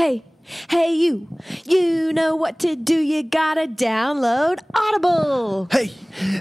Hey, hey, you. You know what to do. You gotta download Audible. Hey,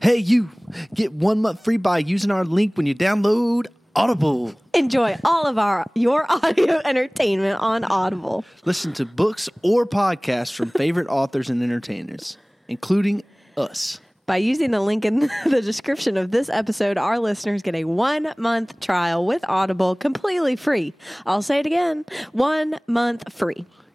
hey, you. Get one month free by using our link when you download Audible. Enjoy all of our your audio entertainment on Audible. Listen to books or podcasts from favorite authors and entertainers, including us. By using the link in the description of this episode, our listeners get a one month trial with Audible completely free. I'll say it again one month free.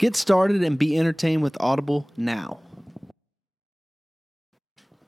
Get started and be entertained with Audible now.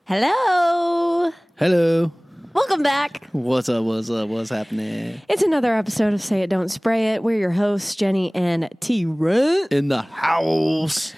Hello. Hello. Welcome back. What's up? What's up? What's happening? It's another episode of Say It Don't Spray It. We're your hosts, Jenny and T Rent. In the house.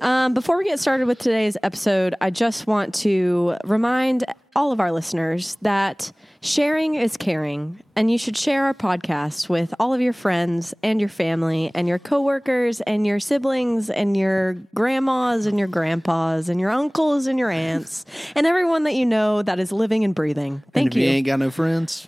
Um, before we get started with today's episode, I just want to remind all of our listeners that sharing is caring, and you should share our podcast with all of your friends and your family and your coworkers and your siblings and your grandmas and your grandpas and your uncles and your aunts and everyone that you know that is living and breathing. and Thank if you. you ain't got no friends,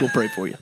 we'll pray for you.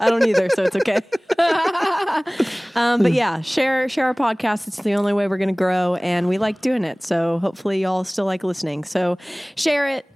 I don't either, so it's okay. um, but yeah, share share our podcast. It's the only way we're going to grow, and we like doing it. So hopefully, y'all still like listening. So share it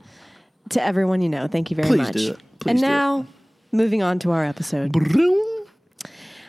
to everyone you know. Thank you very Please much. do it. Please and do it. now, moving on to our episode.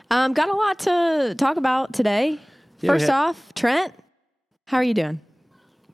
Um, got a lot to talk about today. Yeah, First off, Trent, how are you doing?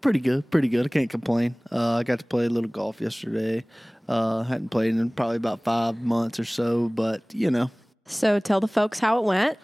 Pretty good, pretty good. I can't complain. Uh, I got to play a little golf yesterday. Uh, hadn't played in probably about five months or so, but you know, So tell the folks how it went.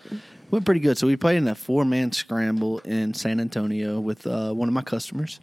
went pretty good. So we played in a four man scramble in San Antonio with uh, one of my customers,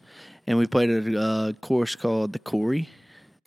and we played at a uh, course called the Quarry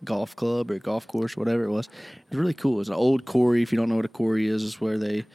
Golf Club or golf course, whatever it was. It was really cool. It was an old quarry. If you don't know what a quarry is, is where they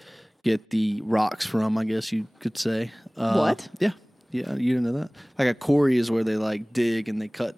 get the rocks from. I guess you could say. Uh, What? Yeah, yeah. You didn't know that. Like a quarry is where they like dig and they cut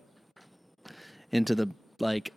into the like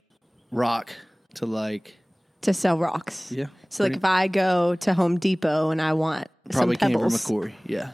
rock to like To sell rocks. yeah. So, like, pretty- if I go to Home Depot and I want probably some came from a pebbles. quarry. Yeah,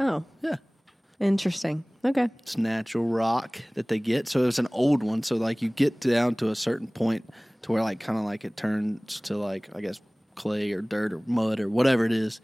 Oh, yeah. interesting. Okay. It's natural rock that they get. So it was an old one. So like you get down to a certain point to where like kind of like it turns to like I guess clay or dirt or mud or whatever it is.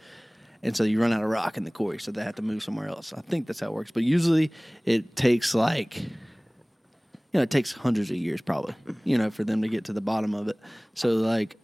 And so you run out of rock in the quarry, so they have to move somewhere else. I think that's how it works. But usually it takes like you know, it takes hundreds of years probably, you know, for them to get to the bottom of it. So like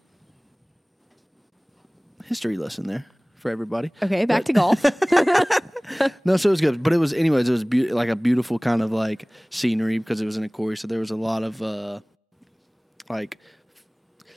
history lesson there for everybody. Okay, back to golf. No, so it was good, but it was anyways. It was be- like a beautiful kind of like scenery because it was in a quarry, so there was a lot of uh, like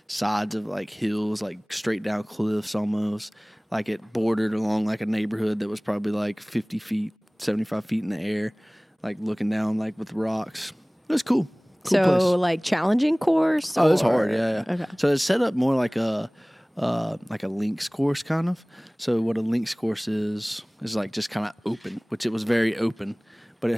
sides of like hills, like straight down cliffs almost. Like it bordered along like a neighborhood that was probably like fifty feet, seventy five feet in the air, like looking down like with rocks. It was cool. Cool so, place. like challenging course. Oh, it was hard. Yeah, yeah. Okay. So it's set up more like a uh, like a links course kind of. So what a links course is is like just kind of open, which it was very open, but it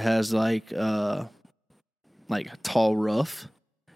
has like uh like tall rough.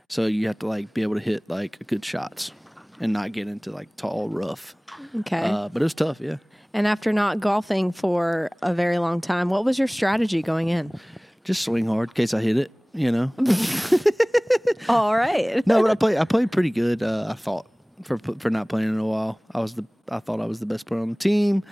So you have to like be able to hit like good shots and not get into like tall rough. Okay. Uh, but it was tough, yeah. and after not golfing for a very long time, what was your strategy going in? Just swing hard in case I hit it, you know. All right. no, but I played I played pretty good. Uh, I thought for for not playing in a while. I was the I thought I was the best player on the team.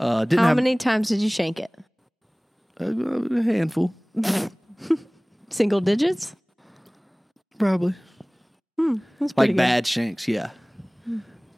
Uh, didn't How have many times did you shank it? a, a handful, Single digits? probably That's like good. bad shanks. Yeah,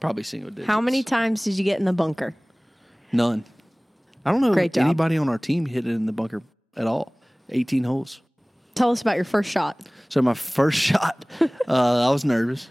probably single digits. How many times did you get in the bunker? None. I don't know Great if job. anybody on our team hit it in the bunker at all. Eighteen holes. Tell us about your first shot. So my first shot, uh, I was nervous.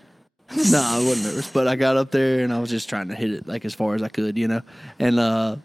no, I wasn't nervous, but I got up there and I was just trying to hit it like as far as I could, you know. And uh,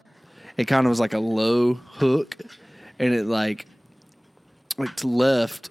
it kind of was like a low hook, and it like like to left.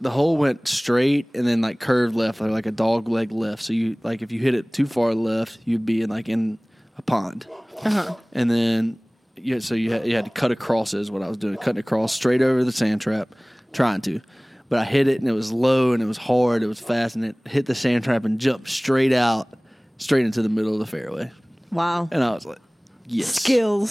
The hole went straight and then like curved left, like, like a dog leg left. So you like if you hit it too far left, you'd be in like in a pond. Uh-huh. And then yeah, so you had, you had to cut across is what I was doing, cutting across straight over the sand trap, trying to. But I hit it and it was low and it was hard, it was fast, and it hit the sand trap and jumped straight out, straight into the middle of the fairway. Wow. And I was like, yes, Skills.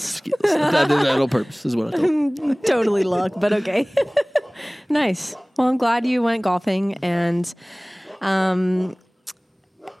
skills. I did that on purpose. Is what I thought. totally luck, but okay. nice. Well, I'm glad you went golfing and um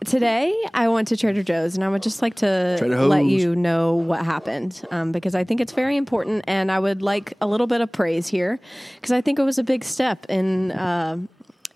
today I went to Trader Joe's, and I would just like to let you know what happened um, because I think it's very important, and I would like a little bit of praise here because I think it was a big step in uh,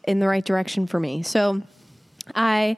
in the right direction for me. So I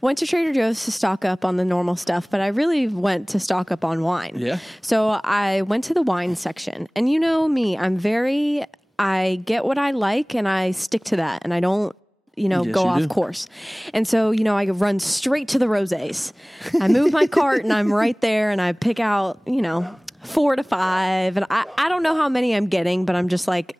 went to Trader Joe's to stock up on the normal stuff, but I really went to stock up on wine. Yeah. So I went to the wine section, and you know me, I'm very, I get what I like and I stick to that, and I don't, you know, Yes, go you off do. course. And so, you know, I run straight to the rosés. I move my cart and I'm right there, and I pick out, you know, four to five, and I, I don't know how many I'm getting, but I'm just like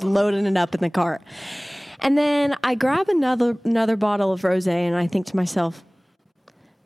loading it up in the cart. And then I grab another another bottle of rosé, and I think to myself,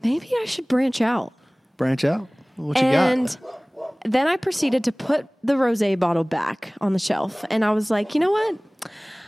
maybe I should branch out. Branch out. What you got? and got? then I proceeded to put the rosé bottle back on the shelf, and I was like, you know what?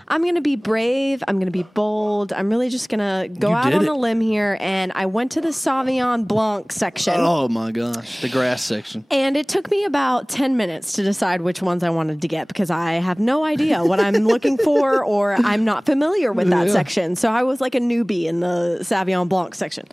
I'm going to be brave. I'm going to be bold. I'm really just going to go You out did on it. a limb here. And I went to the Sauvignon Blanc section. Oh my gosh, the grass section. And it took me about 10 minutes to decide which ones I wanted to get because I have no idea what I'm looking for or I'm not familiar with that Yeah. section. So I was like a newbie in the Sauvignon Blanc section.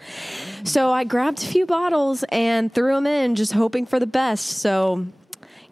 So I grabbed a few bottles and threw them in, just hoping for the best. So,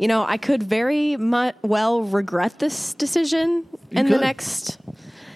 you know, I could very mu- well regret this decision in the could. next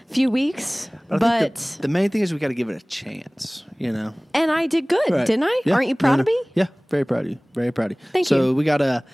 few weeks. I but, think the, the main thing is we got to give it a chance. You know. and I did good, Right. didn't I? Yeah. Aren't you proud no. of me? Yeah, very proud of you. Very proud of you. Thank you. so you. we got a,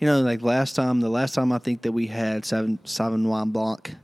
you know, like last time, the last time I think that we had seven Sauvignon Blanc.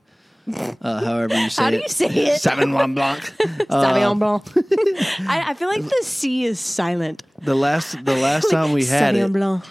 Uh, however you say How it. do you say it? Sauvignon Blanc. Sauvignon Blanc. I, I feel like the C is silent. the last, the last time we had Sauvignon it, Blanc.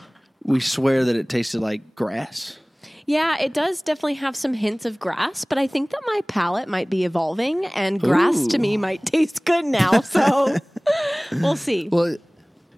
We swear that it tasted like grass. Yeah, it does definitely have some hints of grass, but I think that my palate might be evolving and grass to me might taste good now. So we'll see. Well,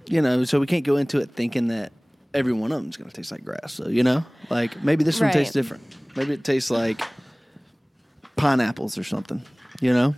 you know, so we can't go into it thinking that every one of them is going to taste like grass. So you know, like maybe this one tastes different. Maybe it tastes like pineapples or something. You know.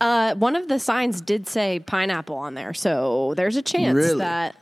Uh, one of the signs did say pineapple on there, so there's a chance Really? that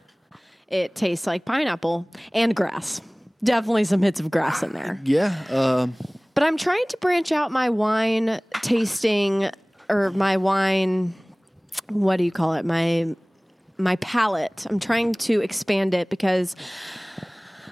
it tastes like pineapple and grass. Definitely some hits of grass in there. Yeah. Um, But I'm trying to branch out my wine tasting or my wine what do you call it? My my palate. I'm trying to expand it because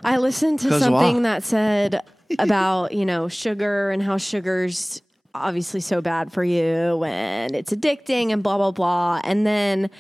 I listened to something that said about, you know, sugar and how sugar's obviously so bad for you and it's addicting and blah blah blah. And then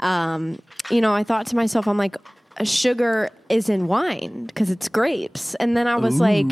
um, you know, I thought to myself, I'm like, sugar is in wine because it's grapes. And then I was like,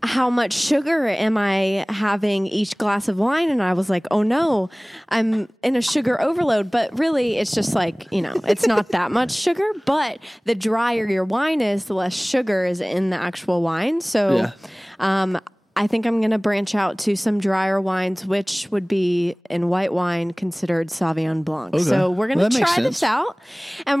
how much sugar am I having each glass of wine? And I was like, oh no, I'm in a sugar overload. But really, it's just like, you know, it's not that much sugar. But the drier your wine is, the less sugar is in the actual wine. So, Yeah. um, I think I'm going to branch out to some drier wines, which would be in white wine considered Sauvignon Blanc. Okay. So we're going to makes try this out and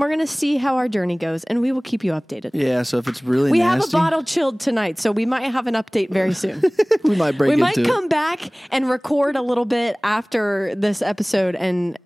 we're going to see how our journey goes and we will keep you updated. yeah. So if it's really We nasty, have a bottle chilled tonight, so we might have an update very soon. we might break we might come back and record a little bit after this episode and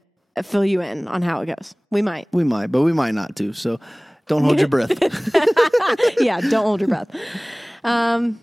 fill you in on how it goes. We might. We might, but we might not too. So don't hold your breath. yeah, don't hold your breath. Um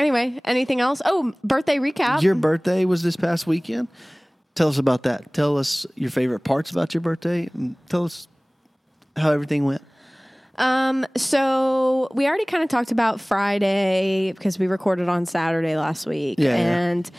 anyway, anything else? Oh, birthday recap. your birthday was this past weekend. Tell us about that. Tell us your favorite parts about your birthday. and Tell us how everything went. Um, so we already kind of talked about Friday because we recorded on Saturday last week. Yeah, yeah. And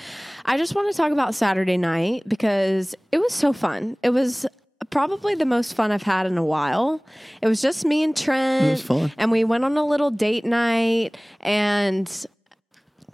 I just want to talk about Saturday night because it was so fun. It was probably the most fun I've had in a while. It was just me and Trent. It was fun. And we went on a little date night and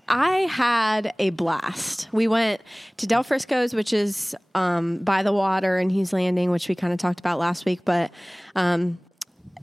I had a blast. We went to Del Frisco's, which is um, by the water in Hughes Landing, which we kind of talked about last week. But um,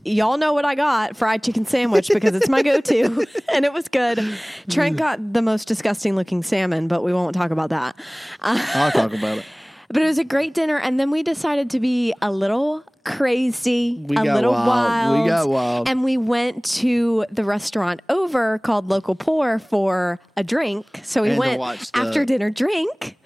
y'all know what I got fried chicken sandwich because it's my go to, and it was good. Trent got the most disgusting looking salmon, but we won't talk about that. I'll talk about it. But it was a great dinner, and then we decided to be a little crazy, We a little wild. wild. We got wild. And we went to the restaurant over called Local Pour for a drink. So we And went after dinner drink.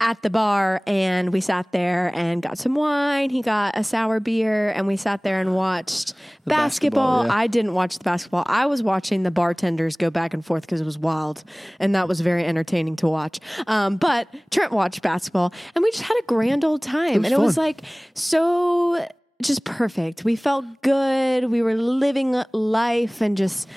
At the bar and we sat there and got some wine. He got a sour beer and we sat there and watched basketball. basketball, yeah. I didn't watch the basketball. I was watching the bartenders go back and forth because it was wild and that was very entertaining to watch. Um, but Trent watched basketball and we just had a grand old time. was and it was like so just perfect. We felt good. We were living life and just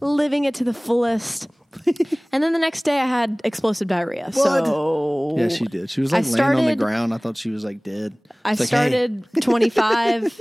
living it to the fullest. and then the next day I had explosive diarrhea. So Yeah, she did. She was I like laying on the started- ground. I thought she was like dead. I It's like, hey, started 25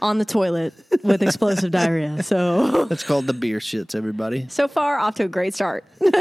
on the toilet with explosive diarrhea. So That's called the beer shits, everybody. so far off to a great start. but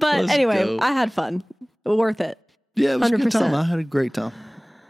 Let's anyway, go. I had fun. Worth it. Yeah, it was a good 100%. time. I had a great time.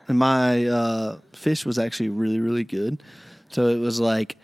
And my uh, fish was actually really, really good. So it was like,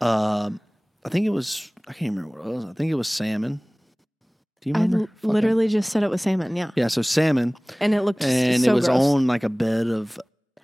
um, I think it was, I can't remember what it was. I think it was salmon. Do you remember? l- Fucking- literally just said it was salmon. Yeah. Yeah, so salmon. And it looked And so it was gross. on like a bed of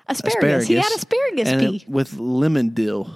asparagus. He had asparagus. and pea. it, with lemon dill,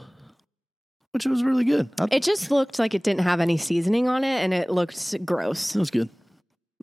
which was really good. I, It just looked like it didn't have any seasoning on it and it looked gross. it was good.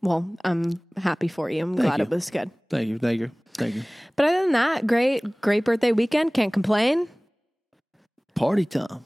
Well, I'm happy for you. I'm Thank glad you. it was good. Thank you. Thank you. Thank you. But other than that, great, great birthday weekend. Can't complain. Party time.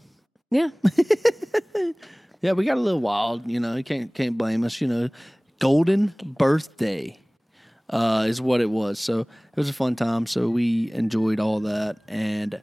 Yeah. Yeah, we got a little wild. You know, you can't can't blame us. You know, golden birthday uh, is what it was. So it was a fun time. So we enjoyed all that and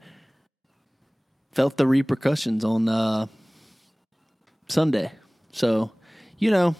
felt the repercussions on uh, Sunday. So you know,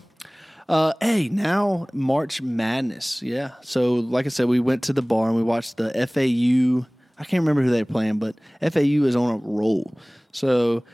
uh, hey, now March Madness. Yeah. So like I said, we went to the bar and we watched the FAU. I can't remember who they were playing, but FAU is on a roll. So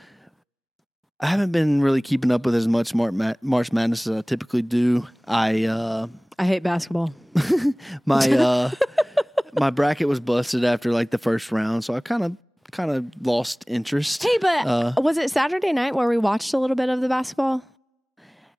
I haven't been really keeping up with as much March, Madness as I typically do. I uh, I hate basketball. my uh, my bracket was busted after like the first round, so I kind of kind of lost interest. Hey, but Uh, was it Saturday night where we watched a little bit of the basketball?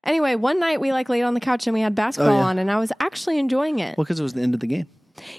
Anyway, one night we like laid on the couch and we had basketball Oh, yeah. on, and I was actually enjoying it. Well, because it was the end of the game.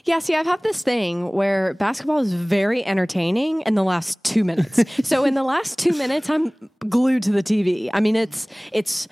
Yeah, see, I've had this thing where basketball is very entertaining in the last two minutes. so in the last two minutes, I'm glued to the TV. I mean, it's it's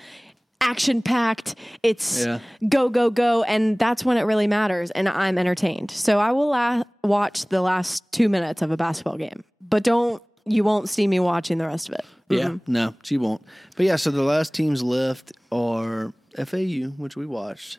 action packed. It's Yeah. go go go, and that's when it really matters. And I'm entertained. So I will la- watch the last two minutes of a basketball game, but don't you won't see me watching the rest of it. Yeah, no, she won't. But yeah, so the last teams left are FAU, which we watched.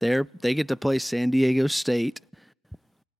They're they get to play San Diego State,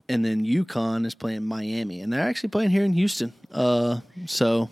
and then UConn is playing Miami, and they're actually playing here in Houston. Uh, so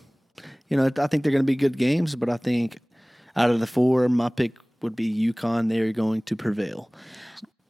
you know, I think they're going to be good games, but I think out of the four, my pick would be UConn. They're going to prevail.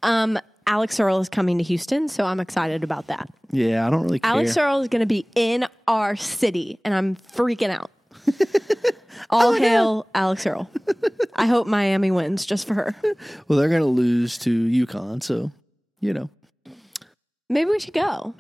Um, Alix Earle is coming to Houston, so I'm excited about that. Yeah, I don't really care. Alix Earle is going to be in our city, and I'm freaking out. All hail Alix Earle. I hope Miami wins just for her. well, they're going to lose to UConn, so you know, Maybe we should go.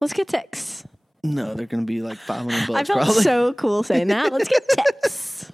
Let's get ticks. no, they're going to be like five hundred bucks. I felt probably. so cool saying that. Let's get ticks.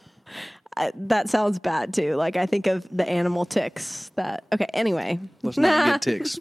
I, that sounds bad too. Like I think of the animal ticks. That okay. Anyway, Let's not get ticks.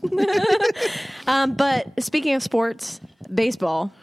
um, but speaking of sports, baseball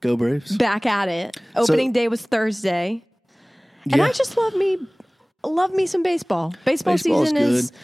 Go Braves. back at it. Opening day was Thursday. And Yeah. I just love me love me some baseball. Baseball Baseball's season is good.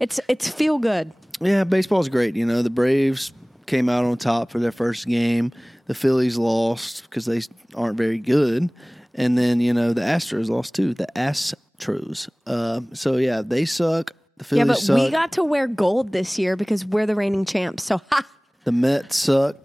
it's it's feel good. Yeah, baseball's great. You know, the Braves came out on top for their first game. The Phillies lost because they aren't very good, and then you know the Astros lost too. The Astros. Um, so yeah, they suck. The Phillies yeah, but suck. we got to wear gold this year because we're the reigning champs. So ha the Mets suck.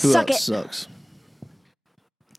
Who Suck else it. sucks?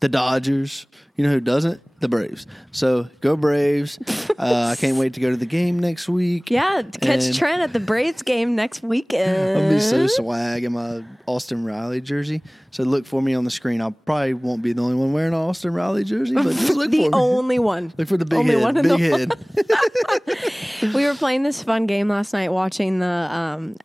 The Dodgers. You know who doesn't? The Braves. So go Braves. uh, I can't wait to go to the game next week. Yeah, catch And- Trent at the Braves game next weekend. I'll be so swag in my Austin Riley jersey. So look for me on the screen. I probably won't be the only one wearing an Austin Riley jersey, but just look the for the only one. Look for the big only head. Big head. We were playing this fun game last night watching the um,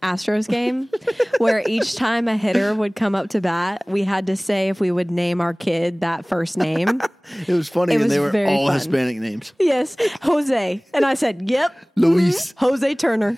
Astros game where each time a hitter would come up to bat, we had to say if we would name our kid that first name. It was funny, It and was they were very all fun. Hispanic names. yes, Jose. And I said, yep, Luis, Jose Turner.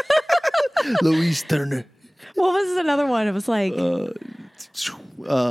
Luis Turner. What was another one? It was like, Uh,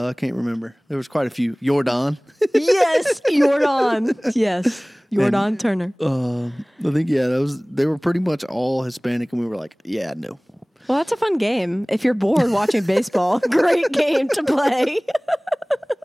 I can't remember. There was quite a few. Jordan. yes, Jordan. Yes. Jordan Turner. Uh, I think yeah, that was they were pretty much all Hispanic, and we were like, yeah, no. Well, that's a fun game. If you're bored watching baseball, great game to play.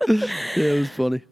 Yeah, it was funny.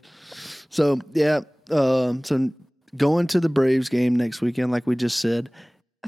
So yeah, um, so going to the Braves game next weekend, like we just said.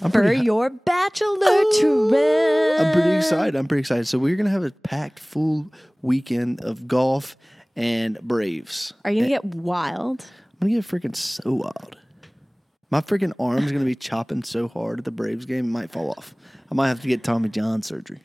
I'm For pretty, your bachelor trip. I'm pretty excited. I'm pretty excited. So we're gonna have a packed full weekend of golf and Braves. Are you going to get wild? I'm gonna get freaking so wild. My freaking arm's gonna be chopping so hard at the Braves game, it might fall off. I might have to get Tommy John surgery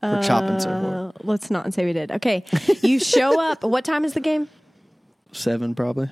for chopping so hard. Uh, let's not say we did. Okay. You show up. What time is the game? Seven probably.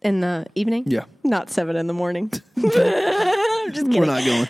In the evening? Yeah, Not seven in the morning. I'm just kidding. we're not going.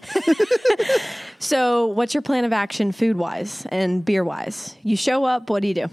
So, what's your plan of action food wise and beer wise? You show up, what do you do?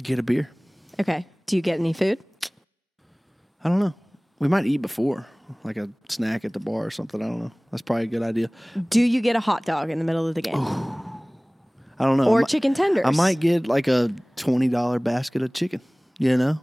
Get a beer. Okay. Do you get any food? I don't know. We might eat before, like a snack at the bar or something. I don't know. That's probably a good idea. Do you get a hot dog in the middle of the game? I don't know. or I chicken tenders? I might get like a twenty dollar basket of chicken. You know,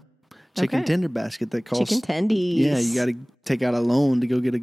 chicken Okay. tender basket that costs. Chicken tendies. Yeah, you got to take out a loan to go get a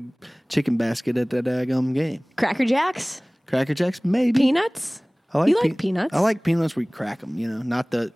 chicken basket at that daggum game. Cracker Jacks? Cracker Jacks, maybe. Peanuts? I like, You like peanuts? I like peanuts where you crack them. You know, not the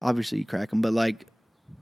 obviously you crack them, but like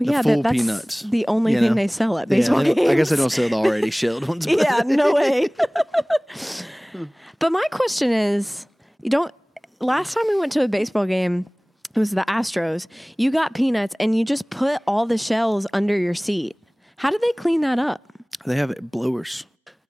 The yeah, full that, that's peanuts, the only you thing know? they sell at baseball don't- games. I guess they don't sell the already shelled ones. Yeah, no way. but my question is, you don't. Last time we went to a baseball game, it was the Astros. You got peanuts and you just put all the shells under your seat. How do they clean that up? they have it blowers.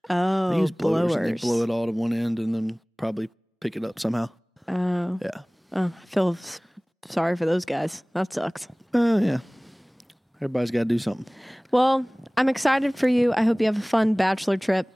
Oh, They use blowers, and they blow it all to one end and then probably pick it up somehow. Oh, Yeah. oh, I feel sorry for those guys. That sucks. Uh, yeah. Everybody's got to do something. Well, I'm excited for you. I hope you have a fun bachelor trip.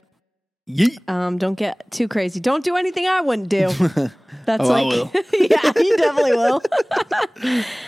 Yeet. Um, don't get too crazy. Don't do anything I wouldn't do. That's Oh, like, yeah, you definitely will.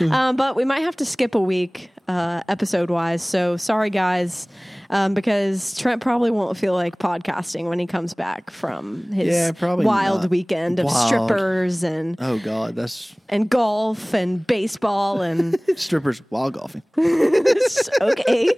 um, but we might have to skip a week, uh, episode wise. So sorry, guys, um, because Trent probably won't feel like podcasting when he comes back from his Yeah, probably wild not. weekend of Wild. strippers and Oh, God. That's and golf and baseball and strippers while golfing. okay.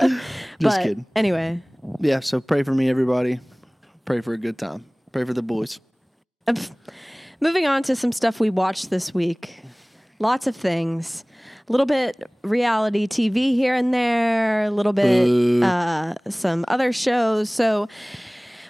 Just but kidding. anyway, Yeah. So pray for me, everybody. Pray for a good time. Pray for the boys. Uh. Moving on to some stuff we watched this week. Lots of things. A little bit reality TV here and there, a little bit uh, some other shows. So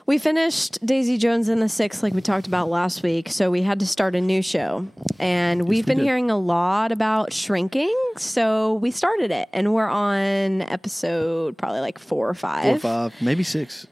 we finished Daisy Jones and the Six like we talked about last week. So we had to start a new show. And we've we been did. hearing a lot about shrinking. So we started it and we're on episode probably like four or five. Four or five, maybe six.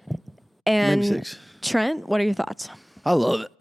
and maybe six. Trent, what are your thoughts? I love it.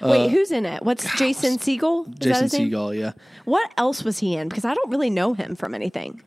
Wait, who's in it? What's Jason Segel? Is Jason? Segel, yeah. What else was he in? Because I don't really know him from anything.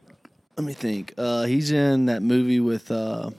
Let me think. Uh, he's in that movie with, uh,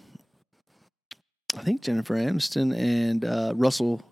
I think Jennifer Aniston and uh, Russell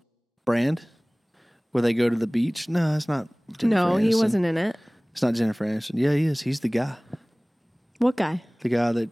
Brand, where they go to the beach. No, it's not. Jennifer no, he wasn't in it. It's not Jennifer Aniston. Yeah, he is. He's the guy. What guy? The guy that.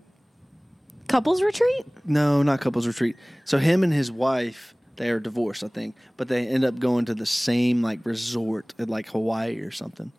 Couples retreat? No, not couples retreat. So him and his wife, they are divorced, I think, but they end up going to the same like resort at like Hawaii or something,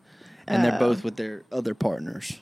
and they're Oh. both with their other partners.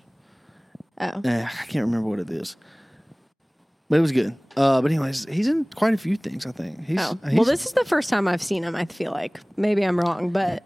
Oh, Eh, I can't remember what it is. But it was good. Uh, but anyways, he's in quite a few things. I think he's oh. he's, Well, this is the first time I've seen him. I feel like maybe I'm wrong, but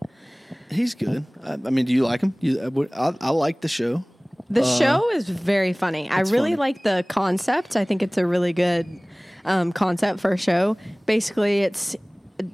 he's good. I, I mean, do you like him? You, I, would- I, I like the show. the show is very funny. I Uh, it's really funny. like the concept. I think it's a really good um, concept for a show. Basically, it's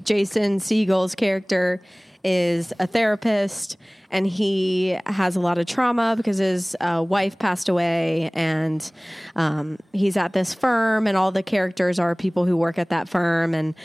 Jason Segel's character is a therapist and he has a lot of trauma because his uh, wife passed away and um, he's at this firm and all the characters are people who work at that firm and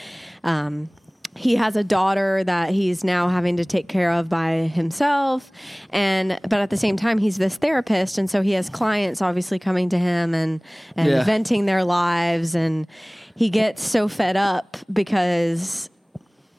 um, he has a daughter that he's now having to take care of by himself and but at the same time he's this therapist and so he has clients obviously coming to him and and Yeah. venting their lives and he gets so fed up because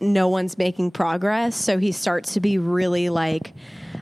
no one's making progress so he starts to be really like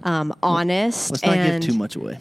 um, honest Let's not and give too much away.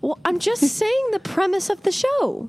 well i'm just saying the premise of the show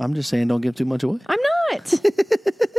I'm just saying, don't give too much away. I'm not.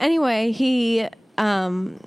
anyway, he um,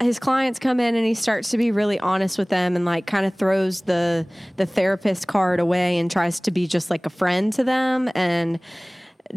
his clients come in and he starts to be really honest with them and like kind of throws the the therapist card away and tries to be just like a friend to them and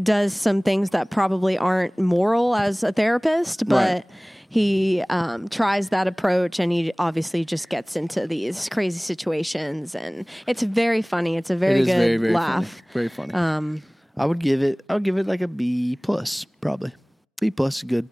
does some things that probably aren't moral as a therapist, but Right. he um, tries that approach and he obviously just gets into these crazy situations and it's very funny. It's a very it is good very very laugh. funny. Very funny. Um, I would give it. I would give it like a B plus, probably. B plus is good.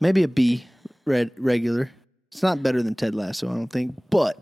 Maybe a B, red regular. It's not better than Ted Lasso, I don't think, but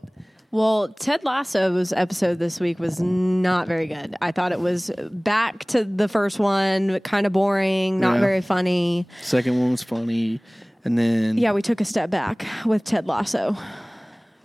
Well, Ted Lasso's episode this week was not very good. I thought it was back to the first one, kind of boring, not Yeah. very funny. second one was funny, and then Yeah, we took a step back with Ted Lasso,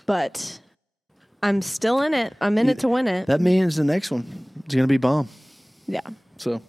but I'm still in it. I'm in it to win it. that means the next one is gonna be bomb. Yeah, So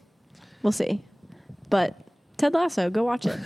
we'll see. But Ted Lasso, go watch it.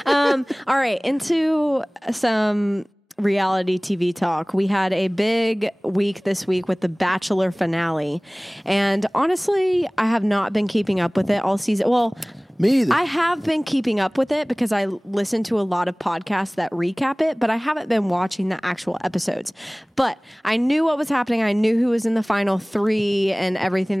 um, all right, into some reality TV talk. We had a big week this week with the Bachelor finale. And honestly, I have not been keeping up with it all season. Well, me either. I have been keeping up with it because I listen to a lot of podcasts that recap it, but I haven't been watching the actual episodes. But I knew what was happening. I knew who was in the final three and everything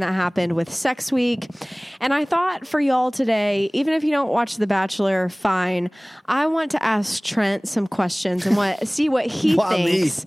that happened with Sex Week. And I thought for y'all today, even if you don't watch The Bachelor, fine. I want to ask Trent some questions and what see what he thinks.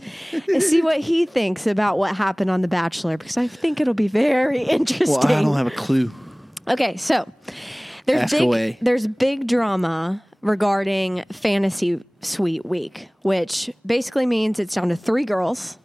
see what he thinks about what happened on The Bachelor because I think it'll be very interesting. well, I don't have a clue. Okay, so there's Ask big away. there's big drama regarding fantasy suite week, which basically means it's down to three girls,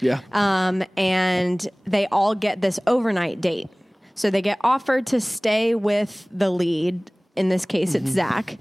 Yeah. um, and they all get this overnight date. So they get offered to stay with the lead. In this case, Mm-hmm. it's Zach.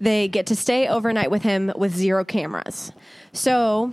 They get to stay overnight with him with zero cameras. So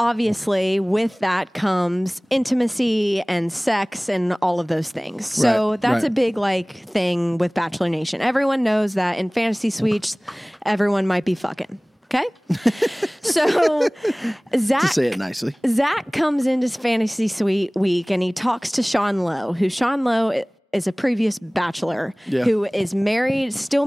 obviously with that comes intimacy and sex and all of those things. So Right, that's right. a big like thing with Bachelor Nation. Everyone knows that in fantasy suites everyone might be fucking. Okay? so to Zach say it nicely. Zach comes into fantasy suite week and he talks to Sean Lowe, who Sean Lowe is a previous bachelor Yeah. who is married, still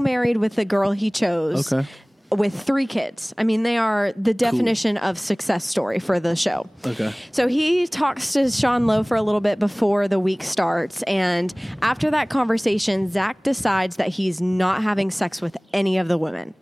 married with the girl he chose. Okay. With three kids. I mean, they are the definition of success story for the show. Okay. So he talks to Sean Lowe for a little bit before the week starts. And after that conversation, Zach decides that he's not having sex with any of the women.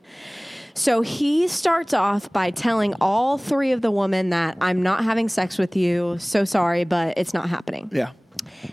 So he starts off by telling all three of the women that I'm not having sex with you. So sorry, but it's not happening. Yeah.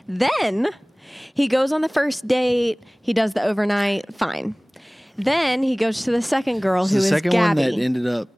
Then he goes on the first date. He does the overnight. Fine. Then he goes to the second girl who the is second Gabby. one that ended up.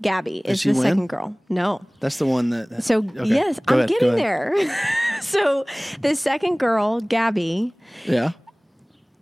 Gabby is she the win? second girl. No. That's the one that. So Okay. yes, Go I'm ahead, go getting ahead. there. so the second girl, Gabby, Yeah.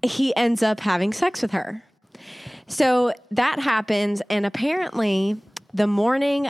he ends up having sex with her. So that happens, and apparently the morning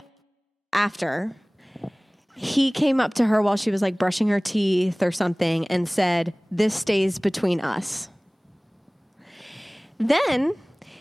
after, he came up to her while she was like brushing her teeth or something and said, This stays between us. Then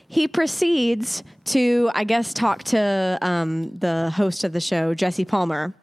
he proceeds to, I guess, talk to um, the host of the show, Jesse Palmer,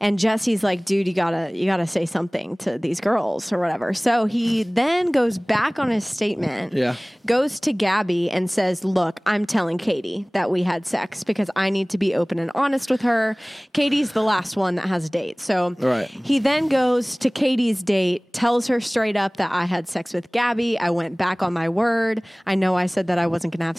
and Jesse's like, "Dude, you gotta, you gotta say something to these girls or whatever." So he then goes back on his statement, Yeah. goes to Gabby and says, "Look, I'm telling Katie that we had sex because I need to be open and honest with her. Katie's the last one that has a date, so Right. he then goes to Katie's date, tells her straight up that I had sex with Gabby. I went back on my word. I know I said that I wasn't going to have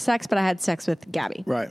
sex, but I had sex with Gabby. Right.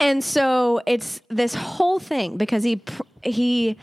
And so it's this whole thing because he he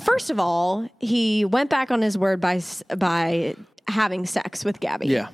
first of all, he went back on his word by by having sex with Gabby. Yeah.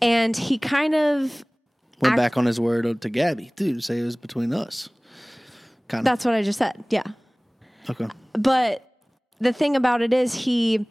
And he kind of Went Act- back on his word to Gabby, to Say it was between us. Kind of. that's what I just said. Yeah. Okay. But the thing about it is he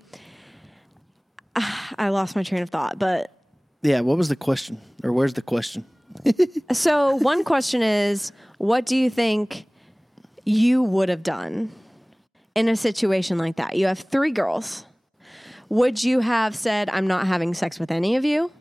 I lost my train of thought, but Yeah. What was the question, or where's the question? So, one question is what do you think you would have done in a situation like that? You have three girls. Would you have said, I'm not having sex with any of you?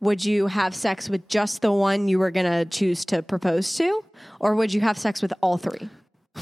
Would you have sex with just the one you were going to choose to propose to? Or would you have sex with all three?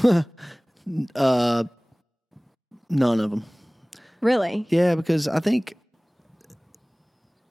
Uh, none of them. Really? Yeah, because I think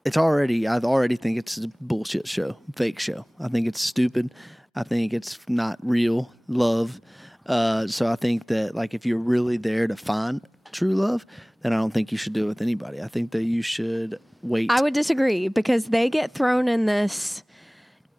it's already I already think it's a bullshit show, fake show. I think it's stupid. I think it's not real love. Uh, so I think that like if you're really there to find true love, then I don't think you should do it with anybody. I think that you should wait. I would disagree because they get thrown in this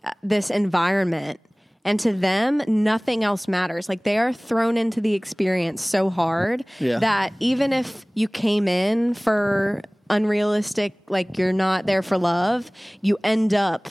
uh, this environment and to them nothing else matters. Like they are thrown into the experience so hard Yeah. that even if you came in for unrealistic like you're not there for love, you end up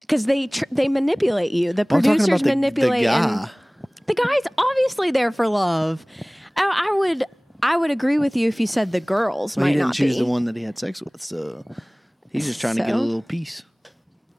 because they tr- they manipulate you. The producers the- the manipulate and- guy. the guy's obviously there for love. I, I would I would agree with you if you said the girls Well, might he didn't not choose be. the one that he had sex with, so he's just trying to get a little piece.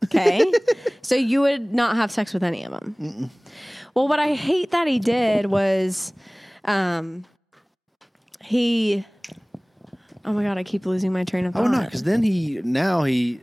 Okay. so you would not have sex with any of them. Well, what I hate that he did was um, he. Oh my God, I keep losing my train of thought. Oh no, because then he now he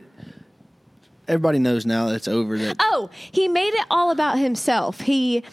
everybody knows now that it's over. That Oh, he made it all about himself. He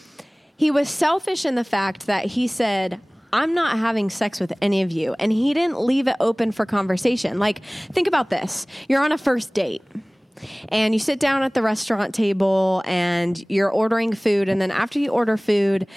he was selfish in the fact that he said, "I'm not having sex with any of you." And he didn't leave it open for conversation. Like think about this. You're on a first date. And you sit down at the restaurant table and you're ordering food and then after you order food,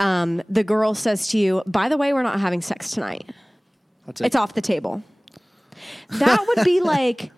um, the girl says to you, "By the way, we're not having sex tonight." I'll take It's off the table. That would be like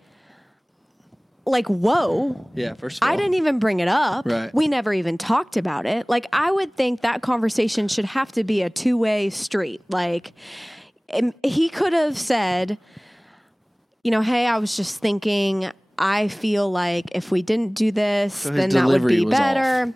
like whoa. Yeah, first I didn't even bring it up. Right. We never even talked about it. Like I would think that conversation should have to be a two-way street. Like he could have said, you know, hey, I was just thinking I feel like if we didn't do this, So then that would be better.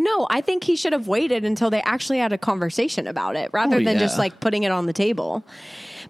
No, I think he should have waited until they actually had a conversation about it rather Oh, than just like putting it on the table.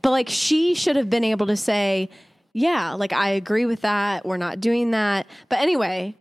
But like she should have been able to say, yeah, like I agree with that. We're not doing that. But anyway,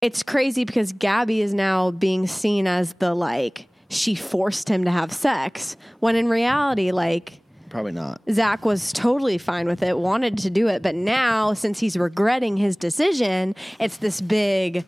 it's crazy because Gabby is now being seen as the like she forced him to have sex when in reality like probably not. Zach was totally fine with it, wanted to do it, but now since he's regretting his decision, it's this big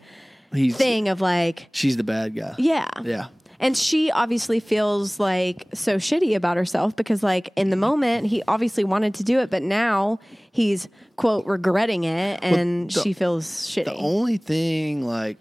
He's thing of like, she's the bad guy. yeah. yeah. And she obviously feels like so shitty about herself because, like, in the moment, he obviously wanted to do it, but now he's, quote, regretting it and the- she feels shitty. The only thing like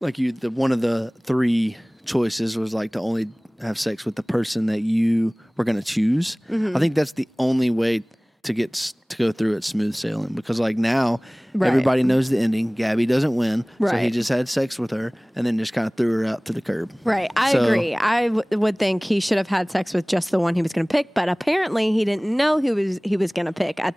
like you the one of the three choices was like to only have sex with the person that you were going to choose. Mm-hmm. I think that's the only way to get to go through it smooth sailing because like now Right. everybody knows the ending. Gabby doesn't win, so he just had sex with her and then just kind of threw her out to the curb. Right. I So- agree. I w- would think he should have had sex with just the one he was going to pick, but apparently he didn't know who was he was going to pick at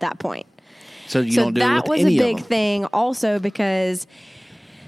that point. So you so don't do that was a big thing also because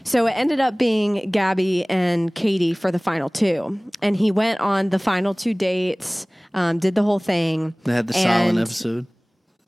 so it ended up being Gabby and Katie for the final two. And he went on the final two dates, um, did the whole thing. They had the silent episode.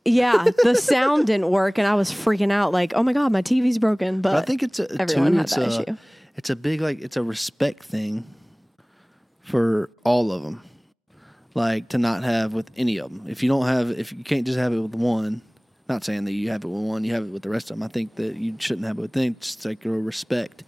Yeah, the sound didn't work, and I was freaking out. Like, oh my god, my TV's broken. But, But I think it's a everyone too, had it's that a, issue. It's a big like it's a respect thing for all of them. Like to not have with any of them. If you don't have, if you can't just have it with one, not saying that you have it with one, you have it with the rest of them. I think that you shouldn't have it with them. Just like a respect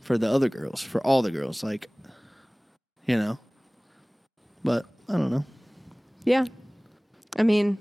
for the other girls, for all the girls. Like, you know. But I don't know. Yeah. I mean,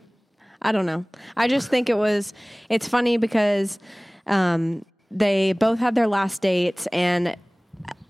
I don't know. I just think it was, it's funny because um, they both had their last dates and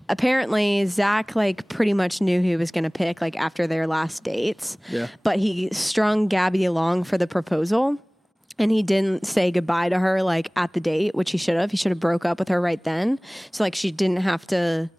apparently Zach like pretty much knew who he was going to pick like after their last dates. Yeah. But he strung Gabby along for the proposal and he didn't say goodbye to her like at the date, which he should have. He should have broke up with her right then. So like she didn't have to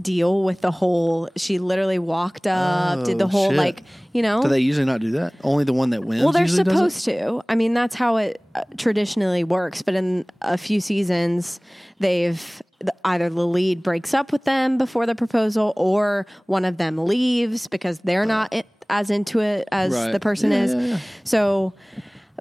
deal with the whole she literally walked up, did the Oh, whole shit. like, you know. Do they usually not do that? Only the one that wins. Well, they're usually does it? supposed to. I mean, that's how it uh, traditionally works. But in a few seasons, they've either the lead breaks up with them before the proposal, or one of them leaves because they're not as into it as Right. the person Yeah, is. yeah, yeah. So.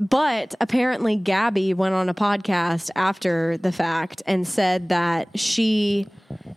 But apparently, Gabby went on a podcast after the fact and said that she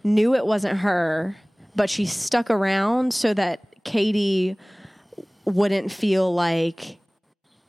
knew it wasn't her, but she stuck around so that Katie wouldn't feel like,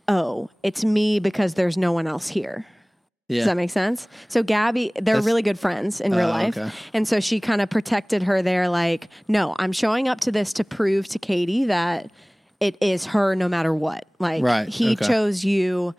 oh, it's me because there's no one else here. Yeah. Does that make sense? So Gabby, they're That's- really good friends in real Oh, life. okay. And so she kind of protected her there like, no, I'm showing up to this to prove to Katie that it is her no matter what. Like Right, he okay. chose you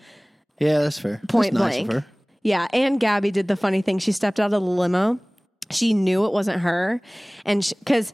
Yeah, that's fair. Point that's nice blank. her. Yeah, and Gabby did the funny thing. She stepped out of the limo. She knew it wasn't her, and because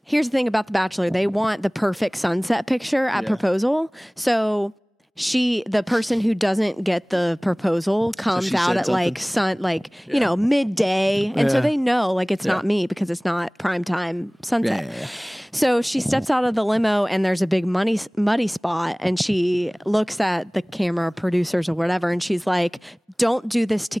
here's the thing about The Bachelor, they want the perfect sunset picture at Yeah. proposal. So she, the person who doesn't get the proposal, comes she out at like sun, like you know midday, and so they know like it's Yeah. not me because it's not prime time sunset. Yeah, yeah, yeah. So she steps out of the limo and there's a big muddy, muddy spot and she looks at the camera producers or whatever and she's like, "Don't do this to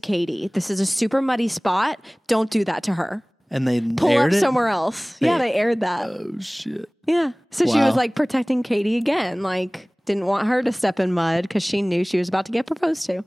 Katie. This is a super muddy spot. Don't do that to her. And they Pull up it? somewhere else." yeah, They- they aired that. Oh shit! yeah. So she was like protecting Katie again, like didn't want her to step in mud because she knew she was about to get proposed to.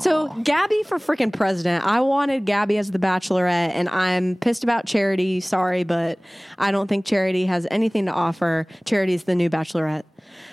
So Gabby for freaking president. I wanted Gabby as the bachelorette, and I'm pissed about Charity. Sorry, but I don't think Charity has anything to offer. Charity's the new bachelorette,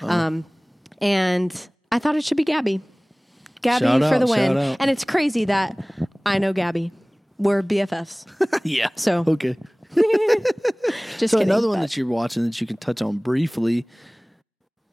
um, and I thought it should be Gabby. Gabby Shout for out, the win, and it's crazy that I know Gabby. We're BFFs. yeah. So- okay. Just So kidding, another one but- that you're watching that you can touch on briefly,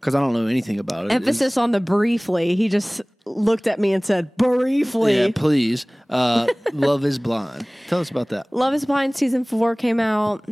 because I don't know anything about it. emphasis on the briefly. He just looked at me and said briefly. yeah, please. Uh, Love is Blind. Tell us about that. Love is Blind season four came out.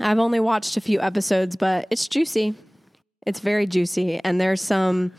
I've only watched a few episodes, but it's juicy. It's very juicy, and there's some.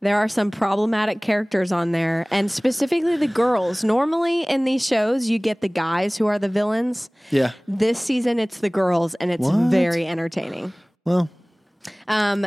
There are some problematic characters on there, and specifically the girls. Normally in these shows, you get the guys who are the villains. Yeah. This season, it's the girls, and it's What? very entertaining. Well, Um,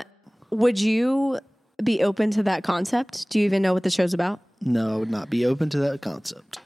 would you be open to that concept? Do you even know what the show's about? no, I would not be open to that concept.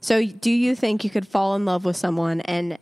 So, do you think you could fall in love with someone and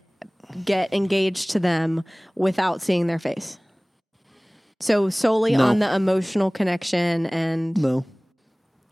get engaged to them without seeing their face? So, solely No. on the emotional connection and No.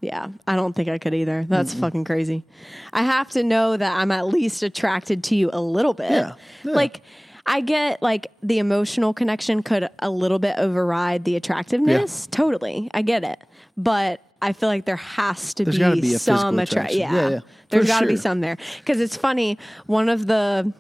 yeah, I don't think I could either. That's fucking crazy. I have to know that I'm at least attracted to you a little bit. Yeah, yeah. Like I get like the emotional connection could a little bit override the attractiveness. Totally. I get it. But I feel like there has to There's be, be some physical attraction. Yeah. Yeah, yeah. There's got to be some there. Cuz it's funny, one of the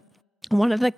one of the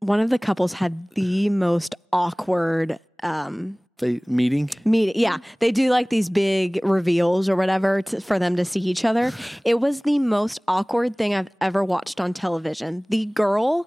one of the couples had the most awkward um Fa- meeting. meeting. Yeah, they do like these big reveals or whatever to, for them to see each other. It was the most awkward thing I've ever watched on television. The girl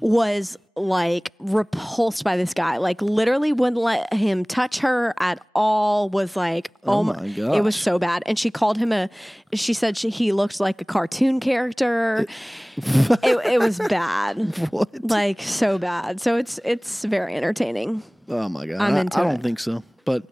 was like repulsed by this guy. Like literally wouldn't let him touch her at all. Was like, oh, Oh my, god, it was so bad. And she called him a. She said she, he looked like a cartoon character. it, it was bad. What? Like so bad. So it's it's very entertaining. Oh my god. I'm I, I don't it. think so. But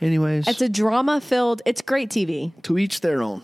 anyways, It's a drama filled. It's great TV. to each their own.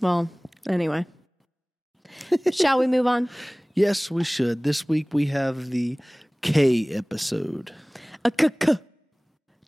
Well, anyway. Shall we move on? Yes, we should. This week we have the K episode. A k k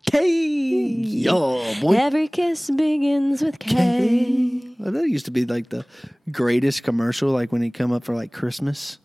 K. Yo, boy. Every kiss begins with K. Well, that used to be like the greatest commercial, like when he come up for like Christmas.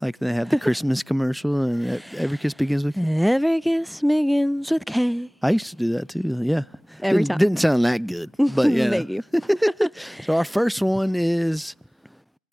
Like they have the Christmas commercial, and every kiss begins with. K. Every kiss begins with K. I used to do that too. Yeah, Every didn't, time. didn't sound that good, but yeah. Thank you. So our first one is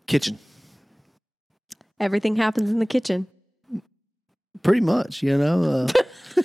kitchen. Everything happens in the kitchen. Pretty much, you know. Uh,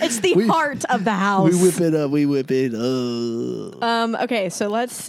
It's the We- heart of the house. we whip it up. We whip it up. Um, okay, so let's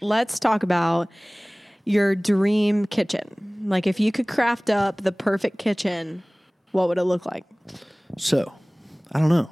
let's talk about your dream kitchen. Like if you could craft up the perfect kitchen, what would it look like? So, I don't know.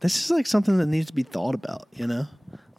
This is like something that needs to be thought about. You know,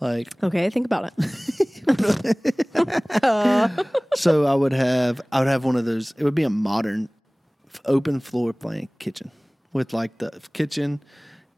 like Okay, think about it. so. I would have. I would have one of those. It would be a modern, open floor plan kitchen with like the kitchen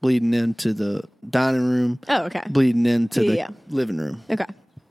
bleeding into the dining room, Oh, okay. bleeding into the Yeah. living room. Okay.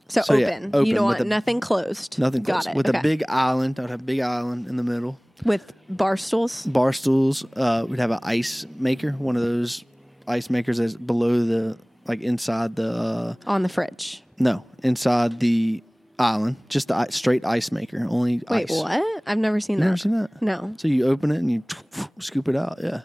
So, So, yeah, open. open You don't want a- nothing closed. Nothing Got it. With okay. a big island. I would have a big island in the middle. with bar stools. bar stools. Uh, we'd have an ice maker, one of those ice makers that's below the like inside the uh, on the fridge. no inside the island, just the straight ice maker, only Wait, ice. what? I've never seen You that. never seen that? No, So you open it and you scoop it out. Yeah,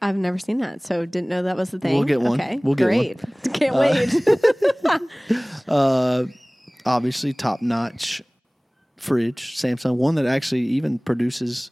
I've never seen that. So didn't know that was the thing. We'll get one. Okay, We'll get one. great. Can't wait. uh, obviously top notch fridge, Samsung, one that actually even produces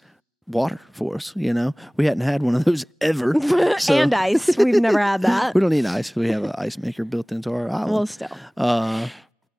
water for us. You know, we hadn't had one of those ever. so and ice. We've never had that. we don't need ice. We have an ice maker built into our island. well, still. uh,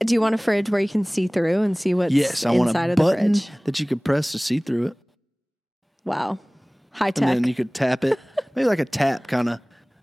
Do you want a fridge where you can see through and see what's yes, I want inside a of the button fridge? that you could press to see through it, Wow. High and tech. then you could tap it, maybe like a tap kind of,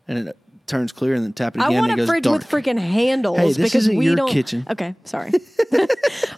and it turns clear, and then tap it again. I want and it a fridge dark. with freaking handles Hey, this because isn't we your don't. kitchen. Okay, sorry.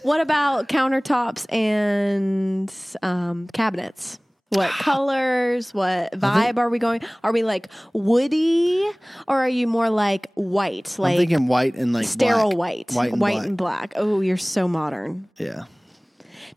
what about countertops and um, cabinets? What colors? What vibe are we going? Are we like woody, or are you more like white, I'm like thinking white and like sterile black. white, white and black. and black? Oh, you're so modern. yeah,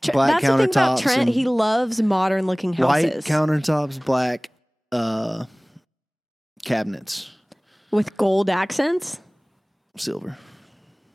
Tr- Black That's the thing about countertops Trent. He loves modern looking houses. white countertops, black uh, cabinets, with gold accents. silver.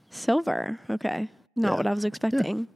Silver. Okay, not Yeah. what I was expecting.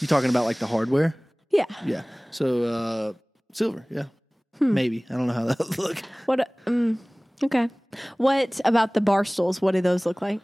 You talking about like the hardware? Yeah. Yeah. So uh, silver. Yeah. Hmm. Maybe I don't know how that would look. What? Um, okay. What about the bar stools? What do those look like?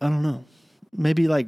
I don't know. Maybe like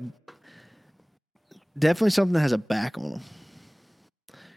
definitely something that has a back on them.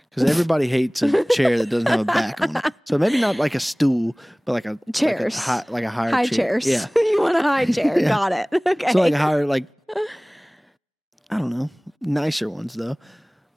Because everybody hates a chair that doesn't have a back on it. So maybe not like a stool, but like a Chairs. like a, high, like a higher High chair. chairs. Yeah. you want a high chair? Yeah. Got it. Okay. So like a higher like I don't know, nicer ones though.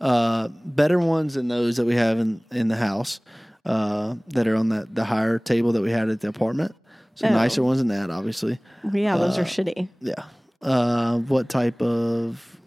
Uh, better ones than those that we have in in the house. Uh, that are on that the higher table that we had at the apartment. So Oh. nicer ones than that, obviously. yeah, those are uh, shitty. Yeah. Uh, what type of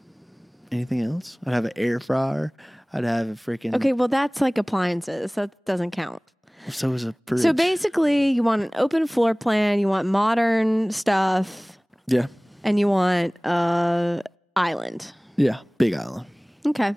anything else? I'd have an air fryer. I'd have a freaking. Okay, well that's like appliances. That doesn't count. So is a fridge. So basically, you want an open floor plan. You want modern stuff, yeah, and you want a island. yeah, big island. Okay.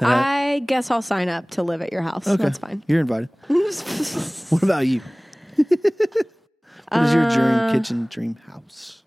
I- I guess I'll sign up to live at your house. okay, That's fine. You're invited. What about you? what is your dream kitchen, dream house?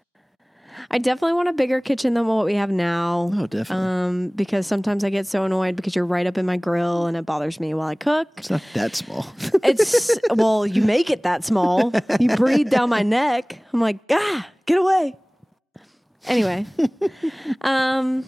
I definitely want a bigger kitchen than what we have now. Oh, definitely. Um, because sometimes I get so annoyed because you're right up in my grill and it bothers me while I cook. it's not that small. It's well, you make it that small. You breathe down my neck. I'm like, ah, get away. Anyway, um,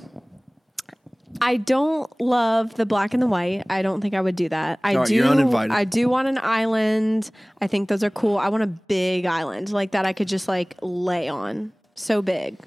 I don't love the black and the white. I don't think I would do that. I All right, do. you're uninvited. I do want an island. I think those are cool. I want a big island like that. I could just like lay on. So big,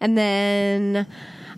and then.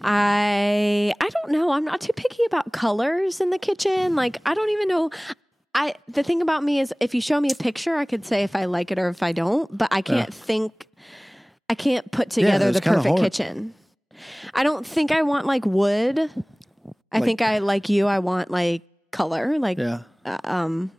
I I don't know. I'm not too picky about colors in the kitchen. Like I don't even know I the thing about me is if you show me a picture, I could say if I like it or if I don't, but I can't think I can't put together it's the perfect kitchen. I don't think I want like wood. I Like- think I like you, I want like color, like yeah. um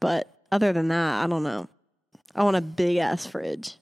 but other than that, I don't know. I want a big ass fridge.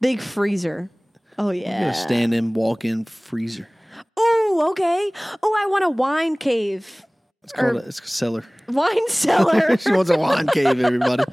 Big freezer. Oh yeah. a stand in, walk in freezer. Oh, okay. Oh, I want a wine cave. It's called Or- a, it's a cellar. Wine cellar. she wants a wine cave, everybody.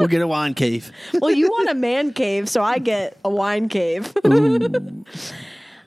We'll get a wine cave. well, you want a man cave, so I get a wine cave.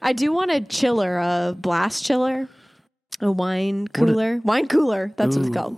I do want a chiller, a blast chiller, a wine cooler. wine cooler, that's what it's called.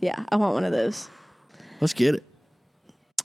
Yeah, I want one of those. Let's get it.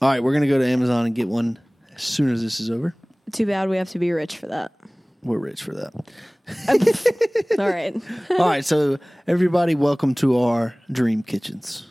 All right, we're gonna go to Amazon and get one as soon as this is over. Too bad we have to be rich for that. We're rich for that. All right. All right, so everybody, welcome to our dream kitchens.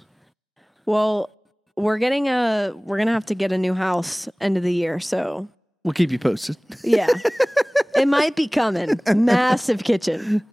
Well, we're getting a we're to have to get a new house end of the year, so We'll keep you posted. yeah. it might be coming. Massive kitchen.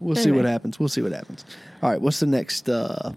We'll see what happens. We'll see what happens. All right, what's the next uh,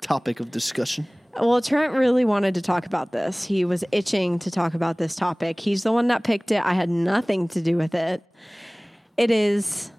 topic of discussion? Well, Trent really wanted to talk about this. He was itching to talk about this topic. He's the one that picked it. I had nothing to do with it. It is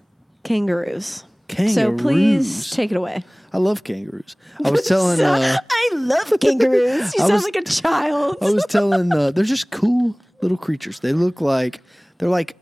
kangaroos. Kangaroos. So please take it away. I love kangaroos. I was telling. Uh, I love kangaroos. You I sound was- like a child. I was telling. Uh, they're just cool little creatures. They look like they're like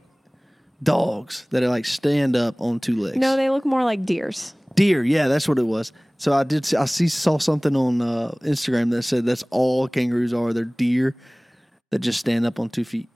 dogs that are like stand up on two legs. no, they look more like deers. Deer, yeah, that's what it was. So I did. See, I see saw something on uh, Instagram that said that's all kangaroos are. They're deer that just stand up on two feet.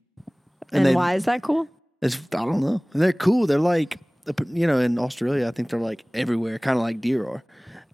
And, they, why is that cool? It's, I don't know. And they're cool. They're like you know in Australia. I think they're like everywhere, kind of like deer are.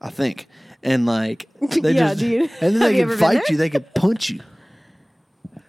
I think. And like they Yeah, just dude. and then they can fight you. They can punch you.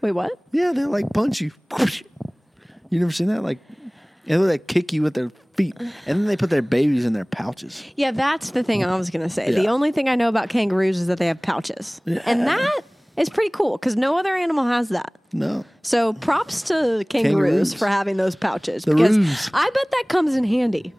Wait, what? Yeah, they like punch you. You never seen that? Like, and they like kick you with their feet, and then they put their babies in their pouches. Yeah, that's the thing I was going to say. The only thing I know about kangaroos is that they have pouches. And that is pretty cool because no other animal has that. No, So props to kangaroos, Kangaroos. for having those pouches The because roos. I bet that comes in handy.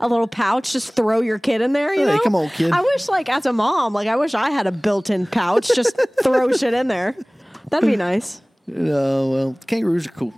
A little pouch, just throw your kid in there. You Hey, know, come on, kid. I wish, like, as a mom, like, I wish I had a built-in pouch. Just throw shit in there. That'd be nice. Uh, well, kangaroos are cool.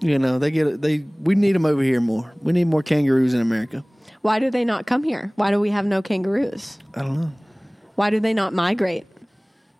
You know, they get they. We need them over here more. We need more kangaroos in America. Why do they not come here? Why do we have no kangaroos? I don't know Why do they not migrate?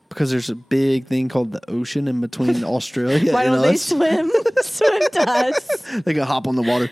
because there's a big thing called the ocean in between Australia Why don't they us. swim swim to us? They can hop on the water.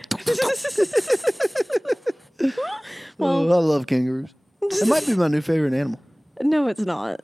oh, I love kangaroos. It might be my new favorite animal. No, it's not.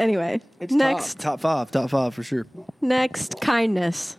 Anyway, next, top, top five, top five for sure. next, kindness.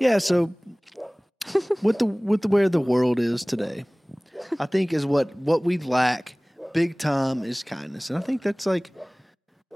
Yeah, so with the with the where the world is today, I think is what what we lack big time is kindness, and I think that's like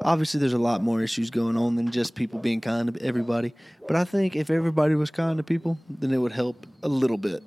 obviously there's a lot more issues going on than just people being kind to everybody. But I think if everybody was kind to people, then it would help a little bit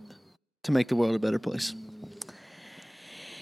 to make the world a better place.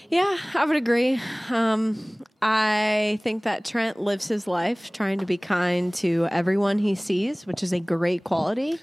Yeah, I would agree. Um, I think that Trent lives his life trying to be kind to everyone he sees, which is a great quality.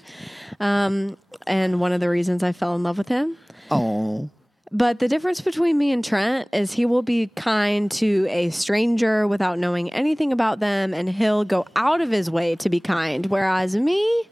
Um, and one of the reasons I fell in love with him. Oh, But the difference between me and Trent is he will be kind to a stranger without knowing anything about them, and he'll go out of his way to be kind. Whereas me,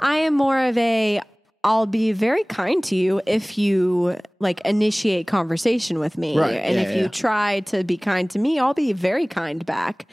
I am more of a I'll be very kind to you if you like initiate conversation with me. Right, And yeah, if you try to be kind to me, I'll be very kind back.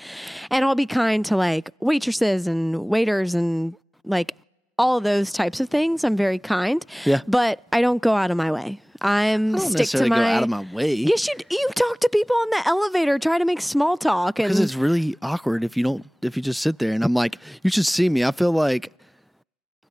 And I'll be kind to like waitresses and waiters and like all of those types of things. I'm very kind. Yeah. But I don't go out of my way. I'm I don't stick to my go out of my way Yes, you you talk to people on the elevator, try to make small talk, and because it's really awkward if you don't if you just sit there and I'm like, you should see me. I feel like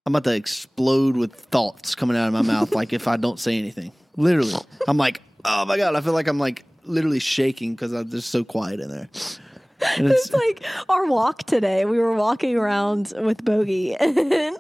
I'm about to explode with thoughts coming out of my mouth, like if I don't say anything. Literally, I'm like, oh my god, I feel like I'm like literally shaking because I'm just so quiet in there. And it's, it's like our walk today. We were walking around with Bogey, and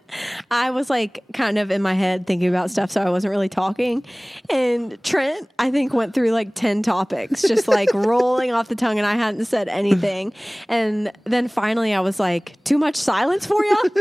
I was like kind of in my head thinking about stuff, so I wasn't really talking. And Trent, I think, went through like 10 topics, just like rolling off the tongue, and I hadn't said anything. And then finally, I was like, too much silence for you?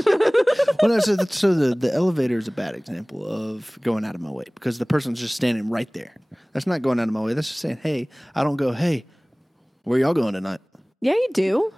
well, no, so the, so the the elevator is a bad example of going out of my way because the person's just standing right there. That's not going out of my way. That's just saying, hey, I don't go, hey, where y'all going tonight? Yeah, you do.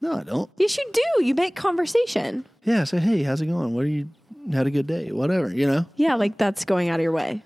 No, I don't. Yes, you do. You make conversation. Yeah, I say, hey, how's it going? What are you? Had a good day? Whatever, you know. Yeah, like that's going out of your way.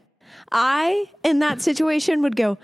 I, in that situation, would go,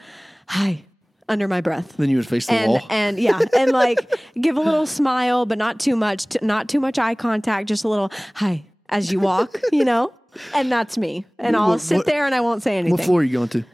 hi, under my breath. Then you would face the And, wall. and yeah, and like give a little smile, but not too much, t- not too much eye contact, just a little hi as you walk, you know? And that's me. And I'll sit what- there and I won't say anything. What floor are you going to?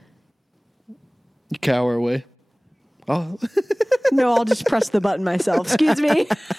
You cower away. Oh, No, I'll just press the button myself. Excuse me.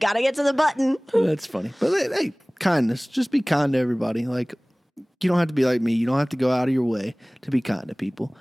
Gotta get to the button. that's funny. But hey, hey, kindness. Just be kind to everybody. Like you don't have to be like me. You don't have to go out of your way to be kind to people.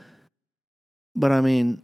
But I mean,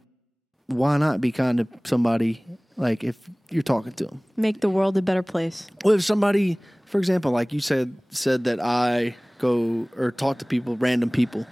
why not be kind to somebody? Like if you're talking to them. Make the world a better place. Well, if somebody, for example, like you said, said that I go or talk to people, random people,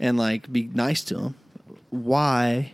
and like be nice to them, why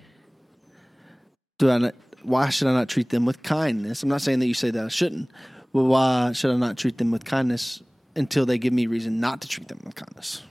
do I not? Why should I not treat them with kindness? I'm not saying that you say that I shouldn't, but why should I not treat them with kindness until they give me reason not to treat them with kindness?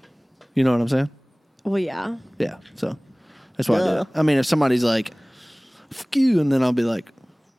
You know what I'm saying? Well, yeah. Yeah. So that's why I do it. I mean, if somebody's like, "Fuck you," and then I'll be like,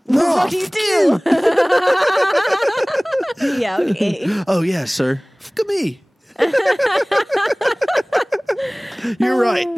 What do you do? yeah, okay. Oh yeah, sir. Fuck me. You're right.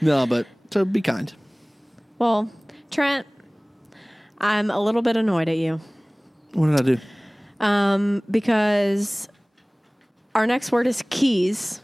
No, but so be kind. Well, Trent, I'm a little bit annoyed at you. What did I do? Um, because our next word is keys.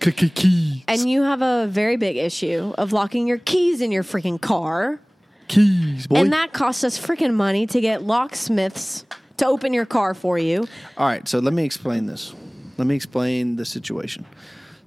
Keys. And you have a very big issue of locking your keys in your freaking car. Keys, boy. And that costs us freaking money to get locksmiths to open your car for you. All right, so let me explain this. Let me explain the situation.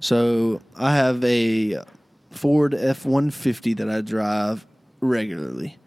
So I have a Ford F one fifty that I drive regularly.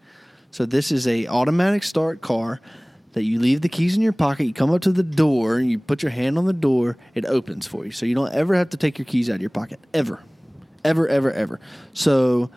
So this is a automatic start car that you leave the keys in your pocket, you come up to the door, and you put your hand on the door, it opens for you. So you don't ever have to take your keys out of your pocket. Ever. Ever, ever, ever. So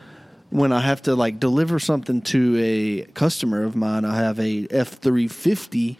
when I have to like deliver something to a customer of mine, I have a F three fifty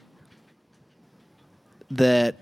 that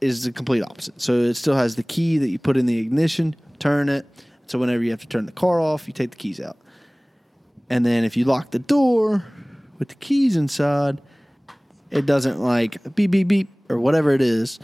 is the complete opposite. So it still has the key that you put in the ignition, turn it. So whenever you have to turn the car off, you take the keys out. And then if you lock the door with the keys inside, it doesn't like beep beep beep or whatever it is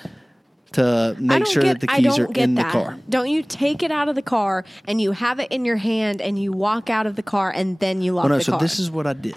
to make sure get, that the keys are in that. the car. Don't you take it out of the car and you have it in your hand and you walk out of the car and then you lock Well, no, the so car? this is what I did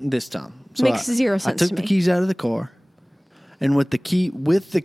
this time. So Makes I, zero I took to the keys out of the car, and with the key with the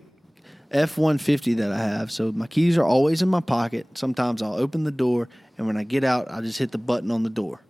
F one fifty that I have, so my keys are always in my pocket. Sometimes I'll open the door, and when I get out, I just hit the button on the door,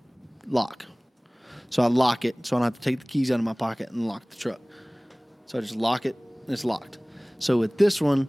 lock. So I lock it, so I don't have to take the keys out of my pocket and lock the truck. So I just lock it, and it's locked. So with this one,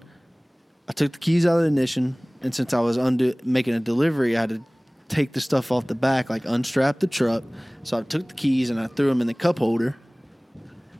I took the keys out of the ignition, and since I was undo- making a delivery, I had to take the stuff off the back, like unstrap the truck. So I took the keys and I threw them in the cup holder,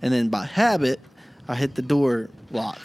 and then by habit, I hit the door lock.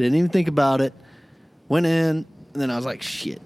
Didn't even think about it. Went in, and then I was like, "Shit!"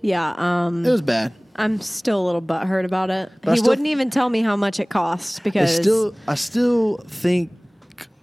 yeah, um, It was bad. I'm still a little butthurt about it. But I he still- wouldn't even tell me how much it costs I because still, I still think,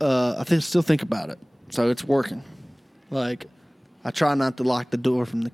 uh, I think, still think about it. So it's working. Like, I try not to lock the door from the,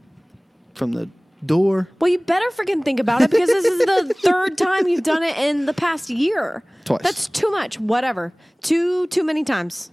from the door. Well, you better freaking think about it because this is the third time you've done it in the past year. Twice. That's too much. Whatever. Too too many times.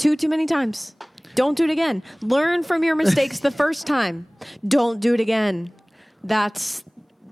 Too too many times. Don't do it again. Learn from your mistakes the first time. Don't do it again. That's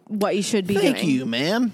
what you should be Thank doing. you, ma'am.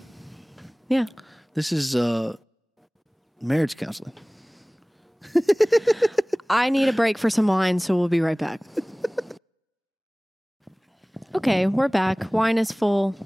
Yeah. This is uh, marriage counseling. I need a break for some wine, so we'll be right back. Okay, we're back. Wine is full.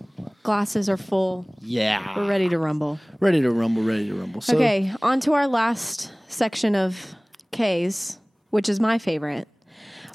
Glasses are full. Yeah, We're ready to rumble. ready to rumble, ready to rumble. So, okay, on to our last section of K's, which is my favorite.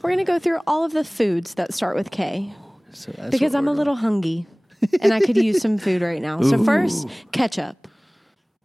We're going to go through all of the foods that start with K so that's because I'm a little hungry and I could use some food right now. So, first, ketchup.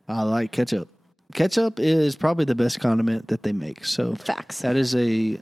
I like ketchup. Ketchup is probably the best condiment that they make. So Facts. that is a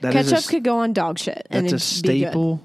that is ketchup a, could go on dog shit. And that's a it'd be good. staple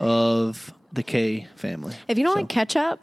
of the K family. If you don't So, like ketchup,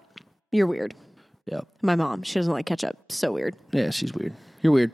you're weird. Yep. My mom, she doesn't like ketchup. So weird. Yeah, she's weird. You're weird.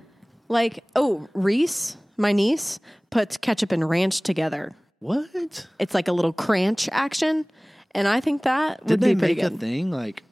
Like, oh, Reese, my niece, puts ketchup and ranch together. What? It's like a little cranch action. And I think that Did would they be pretty make a thing like?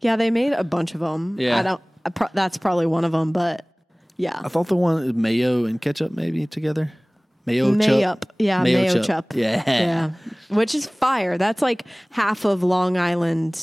Yeah, they made a bunch of them. Yeah. I don't. I pro- that's probably one of them, but yeah, I thought the one is mayo and ketchup maybe together. Mayo mayo chup. Yeah, mayo, chup. chup. Yeah. yeah, which is fire. That's like half of Long Island,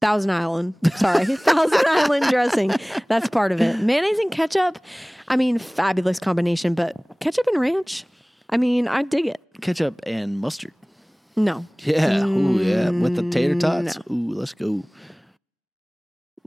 Thousand Island. Sorry, Thousand Island dressing. That's part of it. Mayonnaise and ketchup. I mean, fabulous combination. But ketchup and ranch. I mean, I dig it. Ketchup and mustard. No, Yeah. Ooh, yeah. With the tater tots. Mm, Ooh, let's go.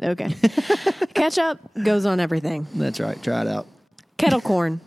okay. ketchup goes on everything. That's right. Try it out. Kettle corn.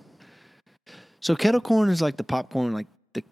So kettle corn is like the popcorn, like the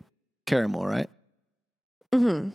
caramel, right? hmm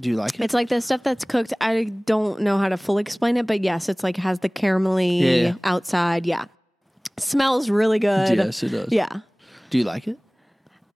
Do you like it? It's like the stuff that's cooked. I don't know how to fully explain it, but yes, it's like has the caramelly Yeah, yeah. outside. Yeah, smells really good. yes, it does. Yeah. Do you like it?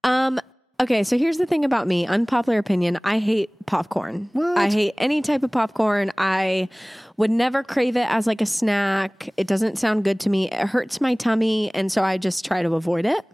Um. Okay, so here's the thing about me. Unpopular opinion. I hate popcorn. What? I hate any type of popcorn. I would never crave it as like a snack. It doesn't sound good to me. It hurts my tummy, and so I just try to avoid it.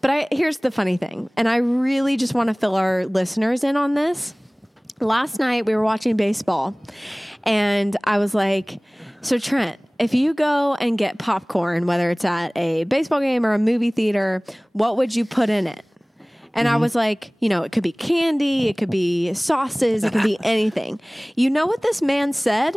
But I here's the funny thing, and I really just want to fill our listeners in on this. Last night we were watching baseball, and I was like, "So Trent, if you go and get popcorn, whether it's at a baseball game or a movie theater, what would you put in it?" And I mm-hmm. was like, you know, it could be candy, it could be sauces, it could be anything. You know what this man said?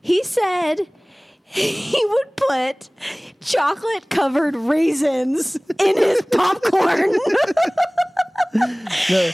He said he would put chocolate covered raisins in his popcorn. No.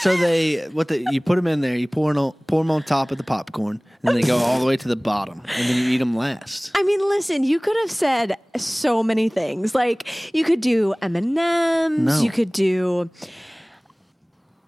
so they what the you put them in there, you pour them on, pour 'em on top of the popcorn, and they go all the way to the bottom, and then you eat them last. I mean, listen, you could have said so many things. Like you could do M and M's. You could do.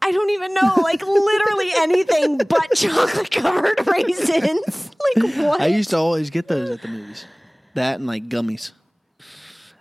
I don't even know, like literally anything but chocolate covered raisins. like what? I used to always get those at the movies. That and like gummies.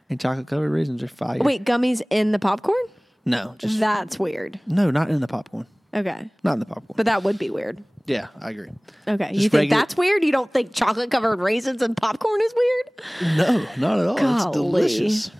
And chocolate covered raisins are fire. Wait, gummies in the popcorn? No, just That's weird. no, not in the popcorn. Okay. Not in the popcorn. But that would be weird. yeah, I agree. Okay. Just you think regular- that's weird? You don't think chocolate covered raisins and popcorn is weird? No, not at all. It's delicious.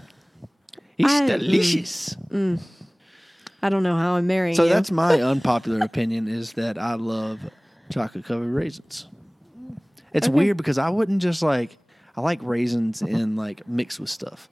It's I- mm. delicious. I don't know how I'm marrying So you. that's my unpopular opinion is that I love chocolate covered raisins. It's Okay. weird because I wouldn't just like I like raisins in like mixed with stuff.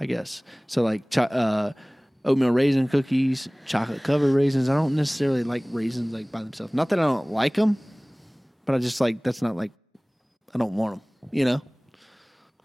I guess so. Like cho- uh, oatmeal raisin cookies, chocolate covered raisins. I don't necessarily like raisins like by themselves. Not that I don't like them, but I just like that's not like I don't want them. You know.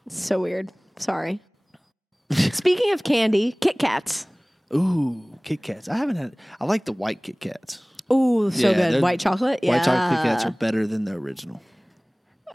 so weird. Sorry. Speaking of candy, Kit Kats. Ooh, Kit Kats. I haven't had. I like the white Kit Kats. Ooh, so Yeah, good. White chocolate? Yeah. White chocolate Kit Kats are better than the original.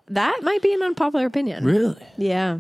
that might be an unpopular opinion. Really? Yeah.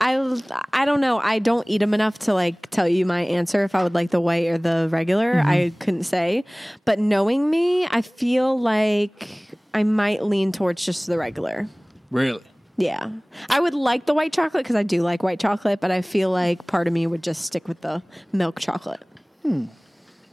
I, I don't know. I don't eat them enough to like tell you my answer if I would like the white or the regular. Mm-hmm. I couldn't say. But knowing me, I feel like I might lean towards just the regular. Really? Yeah. I would like the white chocolate because I do like white chocolate, but I feel like part of me would just stick with the milk chocolate.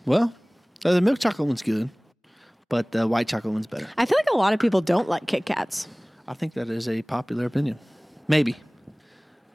Well, uh, the milk chocolate one's good, but the white chocolate one's better. I feel like a lot of people don't like Kit Kats. I think that is a popular opinion. Maybe.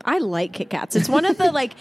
I like Kit Kats. It's one of the like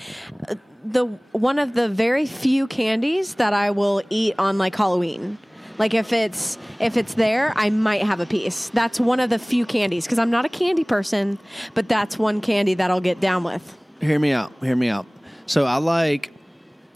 the one of the very few candies that I will eat on like Halloween. Like if it's if it's there, I might have a piece. That's one of the few candies because I'm not a candy person, but that's one candy that I'll get down with. Hear me out. Hear me out. So I like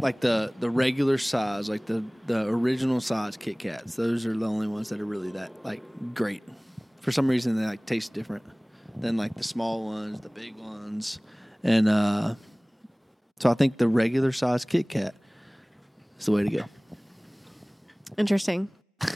like the the regular size, like the the original size Kit Kats. Those are the only ones that are really that like great. For some reason, they like taste different than like the small ones, the big ones, and uh, so I think the regular size Kit Kat is the way to go. Interesting.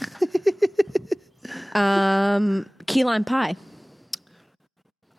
um, key lime pie.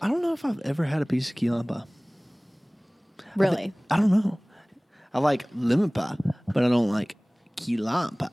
I don't know if I've ever had a piece of key lime pie. Really? I don't know. I like lemon pie, but I don't like key lime pie.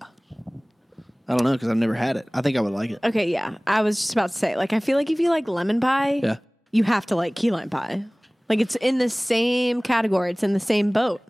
I don't know because I've never had it. I think I would like it. Okay, yeah. I was just about to say, like, I feel like if you like lemon pie, Yeah. you have to like key lime pie. Like, it's in the same category. It's in the same boat.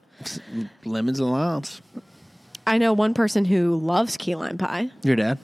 Lemons and limes. I know one person who loves key lime pie. Your dad?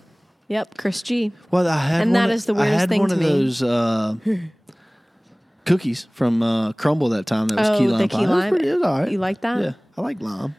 Yep, Chris G. Well, I had And one that of- is the I weirdest had thing one to of me. those uh, cookies from uh, Crumbl that time. That was Oh, key the lime key pie. It was lime? pretty- it was all right. You like that? Yeah, I like lime,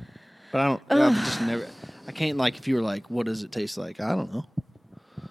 but I don't. I just never. I can't like if you were like, what does it taste like? I don't know.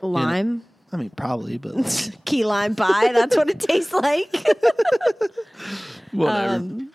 Lime. I mean, probably, but like, Key lime pie. That's what it tastes like. whatever. Um,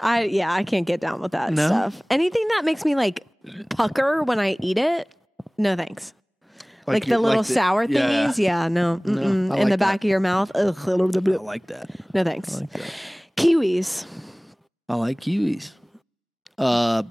I yeah, I can't get down with that No? stuff. Anything that makes me like pucker when I eat it, no thanks. Like, the little the- sour thingies, yeah, no, mm-mm. I in like the that. back of your mouth, ugh, I like that. no thanks. I like that. Kiwis, I like kiwis. Uh,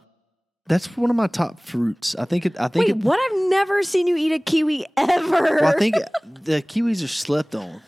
that's one of my top fruits. I think it. I think wait, it, what? I've never seen you eat a kiwi ever. Well, I think the kiwis are slept on.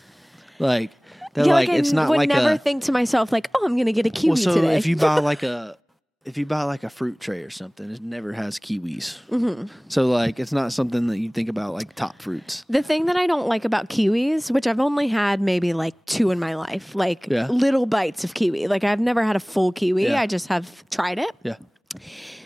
Like they're yeah, like, like, I it's not would like never a. think to myself like, oh, I'm gonna get a kiwi well, so today. if you buy like a, if you buy like a fruit tray or something, it never has kiwis. Mm-hmm. So like, it's not something that you think about like top fruits. The thing that I don't like about kiwis, which I've only had maybe like two in my life, like Yeah. little bites of kiwi. Like I've never had a full kiwi. Yeah. I just have tried it. Yeah.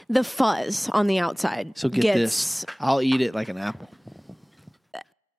The fuzz on the outside. So get gets, this, I'll eat it like an apple.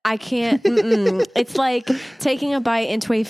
I can't. it's like taking a bite into a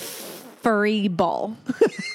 furry ball.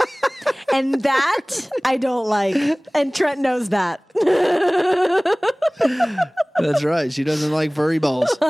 and that I don't like. And Trent knows that. That's right. She doesn't like furry balls.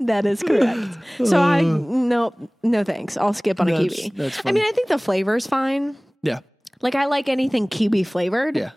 That is correct. So I uh. no no thanks. I'll skip on a That's- kiwi. that's I funny. mean, I think the flavor's fine. yeah. Like I like anything kiwi flavored. Yeah.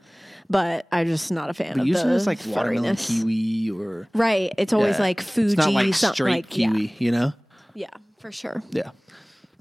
But I'm just not a fan of usually the it's like watermelon furriness. kiwi or Right. It's always yeah. like Fuji It's not like something straight like kiwi. Yeah, You know. Yeah, for sure. Yeah.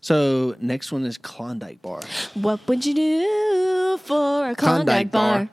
So next one is Klondike bar. What would you do for a Klondike, bar?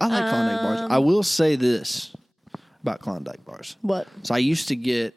I like Klondike bars. Um, I will say this about Klondike bars. What? So I used to get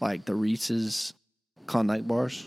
like the Reese's Klondike bars.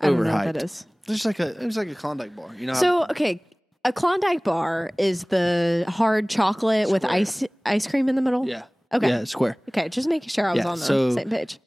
I don't know what that is. It's like a it's like a Klondike bar. You know. So okay, a Klondike bar is the hard chocolate with ice ice cream in the middle. Yeah. Okay. Yeah, square. Okay, just making sure I was Yeah, on the so- same page.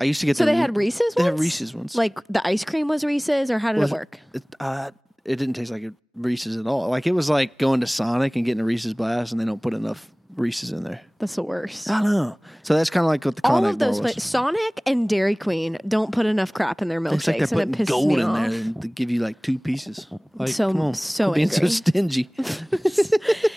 I used to get. So the they had Reese's. They had Reese's ones. Like the ice cream was Reese's, or how did it work? It, uh, it didn't taste like Reese's at all. Like it was like going to Sonic and getting a Reese's blast, and they don't put enough Reese's in there. That's the worst. I don't know. So that's kind of like what the All of those, bar was. but Sonic and Dairy Queen don't put enough crap in their It's like milkshakes, they're and it putting pisses gold me in off. there and they give you like two pieces. Like, So- come on, so Quit being so angry. stingy.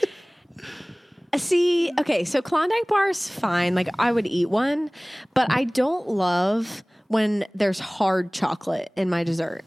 See, okay, so Klondike bars fine. Like I would eat one, but I don't love when there's hard chocolate in my dessert.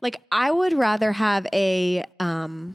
Like I would rather have a um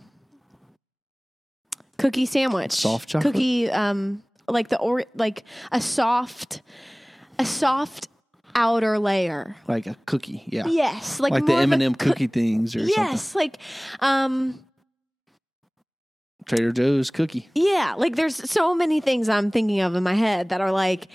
cookie sandwich. Soft chocolate? Cookie um like the or like a soft a soft outer layer. like a cookie, yeah, Yes, like like the more of M a and M coo- cookie things or something. Yes, like um Trader Joe's cookie. Yeah, like there's so many things I'm thinking of in my head that are like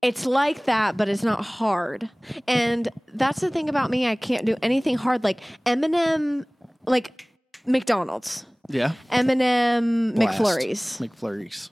it's like that but it's not hard. And that's the thing about me, I can't do anything hard like M&M like McDonald's. Yeah, M&M Blast. McFlurries. McFlurries.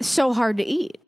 So hard to eat.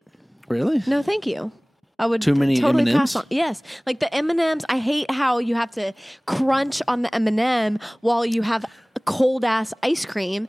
Really? No, thank you. I would Too many totally M&Ms? pass on. Yes, like the M and M's. I hate how you have to crunch on the M and m while you have cold ass ice cream.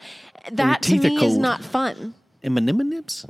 That to me is not fun. M and M's.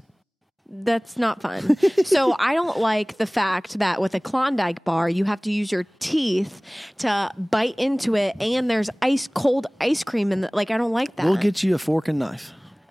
That's not fun. so I don't like the fact that with a Klondike bar, you have to use your teeth to bite into it, and there's ice cold ice cream in the like. I don't like that. We'll get you a fork and knife.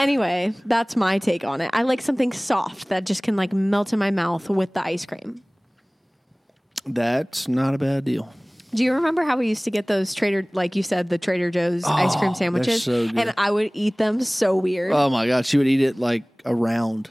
anyway, that's my take on it. I like something soft that just can like melt in my mouth with the ice cream. That's not a bad deal. Do you remember how we used to get those Trader, like you said, the Trader Joe's ice cream oh, sandwiches? so good. And I would eat them so weird. Oh my god, she would eat it like around.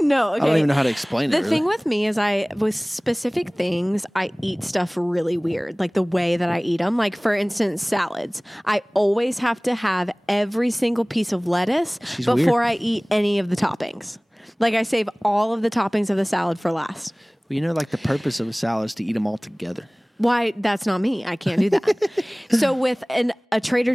No, okay. I don't even know how to explain that. The it. thing really. with me is, I with specific things, I eat stuff really weird, like the way that I eat them. Like for instance, salads. I always have to have every single piece of lettuce She's before weird. I eat any of the toppings. Like I save all of the toppings of the salad for last. Well, you know, like the purpose of a salad is to eat them all together. Why? That's not me. I can't do that. so with an, a Trader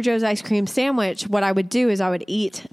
Joe's ice cream sandwich, what I would do is I would eat.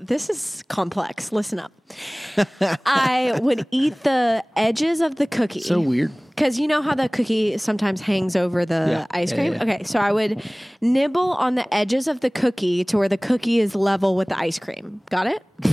This is complex. Listen up. I would eat the edges of the cookie. So weird. Because you know how the cookie sometimes hangs over the Yeah. ice cream? yeah, yeah. Okay, so I would nibble on the edges of the cookie to where the cookie is level with the ice cream. Got it?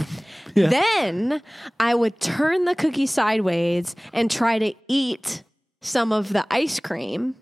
Then I would turn the cookie sideways and try to eat some of the ice cream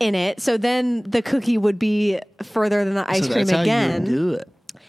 in it. So then the cookie would be further than the ice so cream again do it.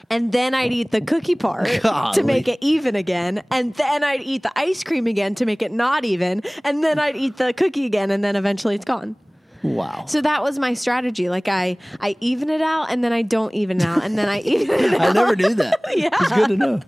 And then I'd eat the cookie part to make it even again, and then I'd eat the ice cream again to make it not even, and then I'd eat the cookie again, and then eventually it's gone. Wow. So that was my strategy. Like I, I even it out, and then I don't even it out, and then I even it out. I never do that. Yeah. It's good to know.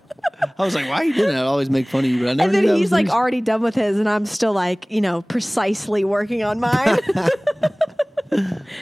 I was like, why are you doing that? I always make fun of you, but I never And then knew that he's like already done with his, and I'm still like, you know, precisely working on mine,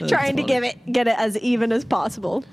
trying to funny. give it get it as even as possible.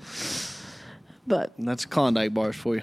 But That's Klondike bars for you.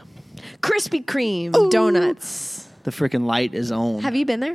Krispy Kreme donuts. The freaking light is on. Have you been there?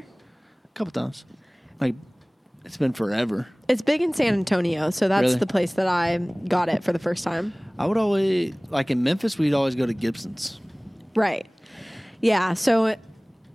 a couple times. Like, it's been forever. It's big in San Antonio, so that's Really? the place that I got it for the first time. I would always like in Memphis. We'd always go to Gibson's. Right. Yeah. So uh,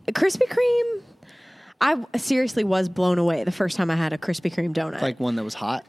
Krispy Kreme, I seriously was blown away the first time I had a Krispy Kreme donut. Like one that was hot.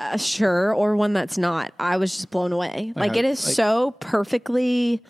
Uh, sure, or one that's not. I was just blown away. Like how- it is like- so perfectly.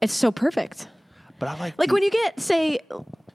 It's so perfect. But I like Like when you get say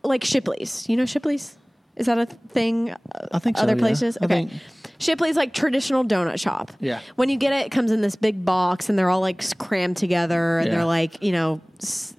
like Shipley's. You know Shipley's? Is that a thing? I think so, other yeah. places. I Okay. think- Shipley's like traditional donut shop. Yeah. When you get it, it comes in this big box, and they're all like crammed together, and Yeah. they're like you know s-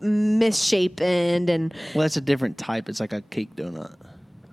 misshapen and Well, that's a different type. It's like a cake donut.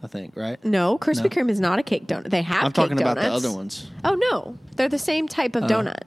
I think right. no Krispy No. Kreme is not a cake donut. They have. I'm cake talking about the other ones. Oh no, they're the same type of donut.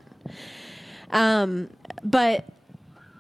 Um, but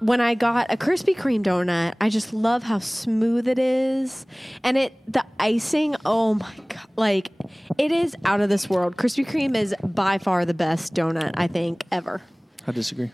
when I got a Krispy Kreme donut, I just love how smooth it is, and it the icing. Oh my god, like it is out of this world. Krispy Kreme is by far the best donut I think ever. I disagree.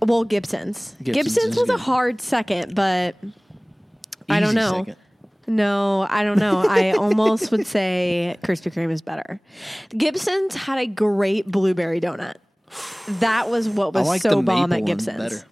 Well, Gibson's. Gibson's Gibson's, was a hard second, but I don't know. second. No, I don't know. I almost would say Krispy Kreme is better. Gibson's had a great blueberry donut. That was what was like so the bomb maple at one Gibson's. better.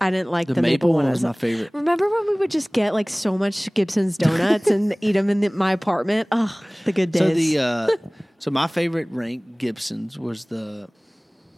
I didn't like The, the, maple, one as was my favorite. Remember when we would just get like so much Gibson's donuts and eat them in the, my apartment? Oh, the good days. So the uh, so my favorite rank Gibson's was the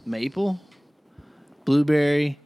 maple, blueberry,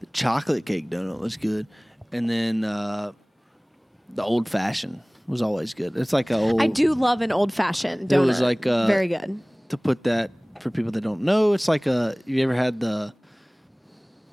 the chocolate cake donut was good, and then uh, the old fashioned was always good. It's like a old I do love an old fashioned donut. It was like, uh, very good. to put that for people that don't know. It's like a you ever had the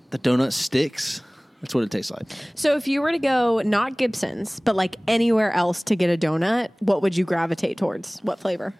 the donut sticks? That's what it tastes like. So if you were to go not Gibson's, but like anywhere else to get a donut, what would you gravitate towards? What flavor?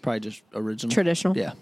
Probably just original, Traditional? Yeah,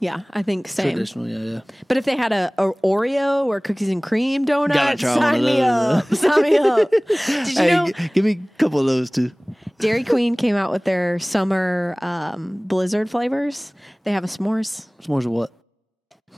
Yeah, I think same. traditional. Yeah, yeah. But if they had a, a Oreo or cookies and cream donut, Gotta try one sign me those. up. sign me up. Did you Hey, know g- give me a couple of those too. Dairy Queen came out with their summer um, blizzard flavors? They have a s'mores. S'mores of what?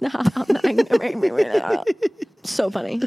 Make me wear that out. So funny.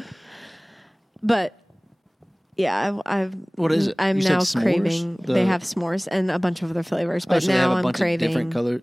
But yeah, I've, I've What is it? I'm You said now s'mores? craving. The- they have s'mores and a bunch of other flavors, Oh, but they now have a I'm bunch craving of different color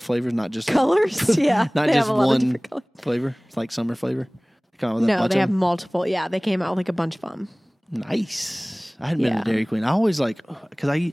flavors, not just colors. yeah, not they just have a lot of one different colors. flavor. It's like summer flavor. Come out with a No, bunch they of have them? multiple. Yeah, they came out with like a bunch of them. nice. I hadn't been Yeah. to Dairy Queen. I always like because I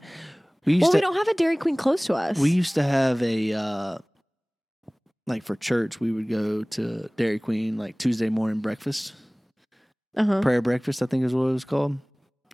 we used Well, to we don't have a Dairy Queen close to us. we used to have a uh, like for church we would go to Dairy Queen like Tuesday morning breakfast uh-huh. prayer breakfast I think is what it was called.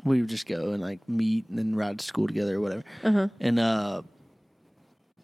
We would just go and like meet and then ride to school together or whatever. Uh-huh. And uh,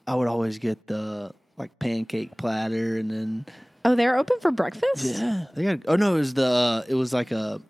I would always get the like pancake platter and then Oh, they're open for breakfast. Yeah, they got. Oh no, it was the. Uh, it was like a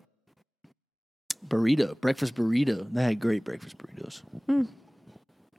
burrito, breakfast burrito. They had great breakfast burritos.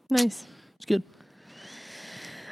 Nice. It's good.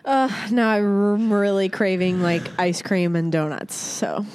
Uh, now I'm really craving like ice cream and donuts. So,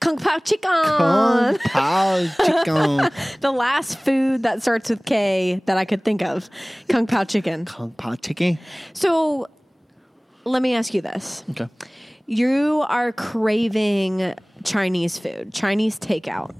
kung pao chicken. Kung Pao chicken. the last food that starts with K that I could think of, kung pao chicken. Kung Pao chicken. So, let me ask you this: Okay. You are craving Chinese food, Chinese takeout,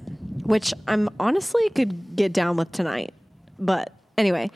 which I'm honestly could get down with tonight. But anyway,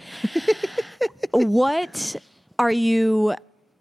what are you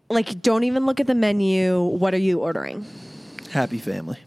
like? Don't even look at the menu. What are you ordering? Happy family.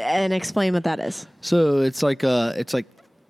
And explain what that is. So it's like uh, it's like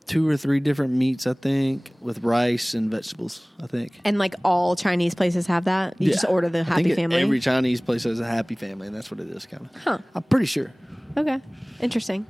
two or three different meats, I think, with rice and vegetables. I think. And like all Chinese places have that. You just order the happy think it- family. Every Chinese place has a happy family, and that's what it is, kind of. Huh. I'm pretty sure. okay, interesting.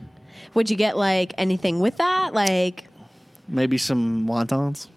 Would you get like anything with that? Like Maybe some wontons,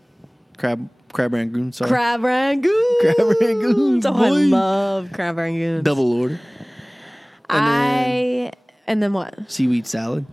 crab crab rangoon. Sorry, crab rangoon. Crab rangoon. Oh, I love crab rangoon. double order. And I and then what? seaweed salad.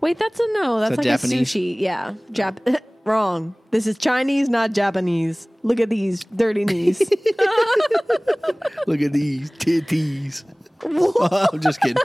Wait, that's a no. That's that like Japanese? a sushi. Yeah, Jap. Wrong. This is Chinese, not Japanese. Look at these dirty knees. Look at these titties. I'm just kidding.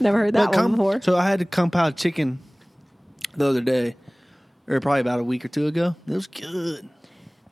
Never heard that But one com- before. So I had a Kung Pao chicken the other day, or probably about a week or two ago. It was good.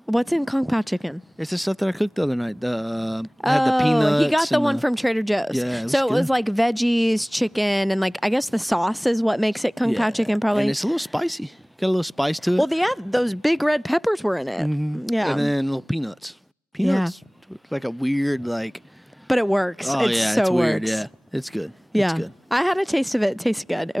What's in Kung Pao chicken? It's the stuff that I cooked the other night. The uh, I had the Oh, peanuts. he got the one from Trader Joe's. Yeah, it so it was like veggies, chicken, and like I guess the sauce is what makes it Kung Pao chicken. Probably. And it's a little spicy. Got a little spice to it. well, yeah, those big red peppers were in it. Yeah, And then little peanuts. Peanuts. Like a weird like. but it works. Oh it yeah, so it's weird. works. Yeah, it's good. Yeah. it's good. I had a taste of it. It tasted good. It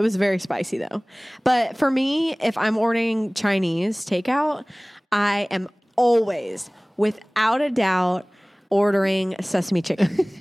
was very spicy though. But for me, if I'm ordering Chinese takeout, I am always, without a doubt, ordering sesame chicken.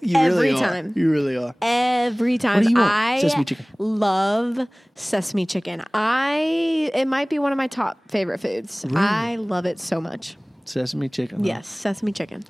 You Every really are. time. You really are. Every time. do you want? I Sesame chicken. love sesame chicken. I it might be one of my top favorite foods. I love it so much. Sesame chicken. huh? Yes, sesame chicken.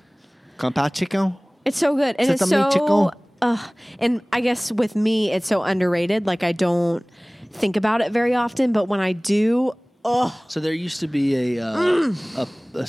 Kung Pao chicken. It's so good, and it's Sesame so. chicken. Uh, and I guess with me, it's so underrated. Like I don't think about it very often, but when I do, oh, So there used to be a uh, Mm. a, a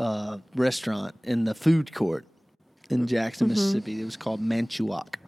uh, restaurant in the food court in Jackson, Mm-hmm. Mississippi. It was called Manchu Wok.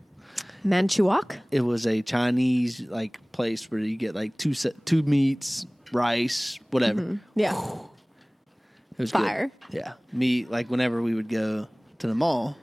manchuak. It was a Chinese like place where you get like two se- two meats, rice, whatever. Yeah, It was Mm-hmm. Fire. Good. Yeah, meat. Like whenever we would go to the mall,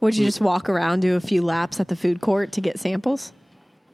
would you just walk around, do a few laps at the food court to get samples?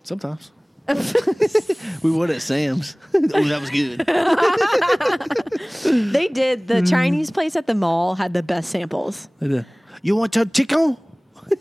Sometimes. we would at Sam's. oh, that was good. They did. The mm. Chinese place at the mall had the best samples. You want your chicken?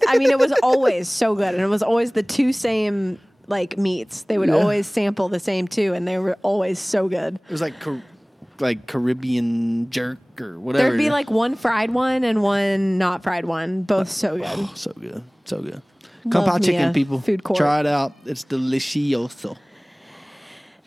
I mean, it was always so good, and it was always the two same like meats. They would Yeah. always sample the same two, and they were always so good. It was like Car- like Caribbean jerk or whatever. There'd be like one fried one and one not fried one, both so oh, good. so good, so good. Love Kung Pao chicken, people. food court. Try it out. It's delicioso.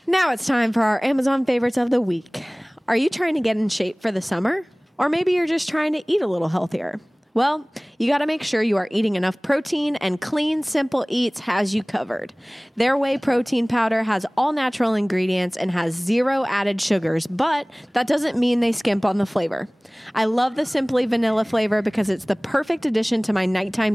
Now it's time for our Amazon favorites of the week. Are you trying to get in shape for the summer? Or maybe you're just trying to eat a little healthier? Well, you got to make sure you are eating enough protein, and Clean Simple Eats has you covered. Their whey protein powder has all natural ingredients and has zero added sugars, but that doesn't mean they skimp on the flavor. I love the Simply Vanilla flavor because it's the perfect addition to my nighttime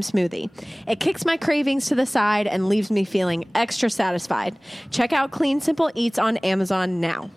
smoothie. It kicks my cravings to the side and leaves me feeling extra satisfied. Check out Clean Simple Eats on Amazon now.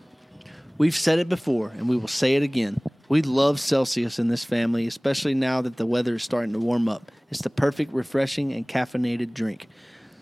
We've said it before, and we will say it again. We love Celsius in this family, especially now that the weather is starting to warm up. It's the perfect, refreshing, and caffeinated drink.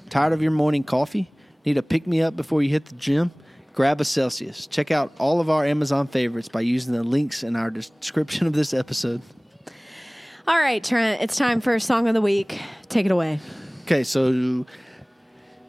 Tired of your morning coffee? Need a pick me up before you hit the gym? Grab a Celsius. Check out all of our Amazon favorites by using the links in our description of this episode. All right, Trent, it's time for Song of the Week. Take it away. Okay, so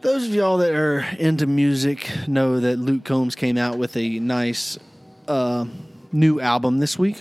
those of y'all that are into music know that Luke Combs came out with a nice uh, new album this week.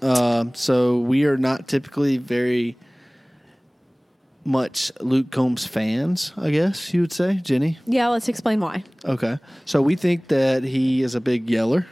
Uh, so we are not typically very much Luke Combs fans, I guess you would say, Jenny. Yeah, let's explain why. Okay, so we think that he is a big yeller.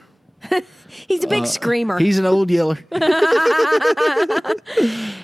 He's a big screamer. Uh, He's an old yeller. no,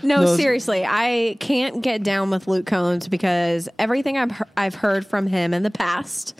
No, seriously, I can't get down with Luke Combs because everything I've he- I've heard from him in the past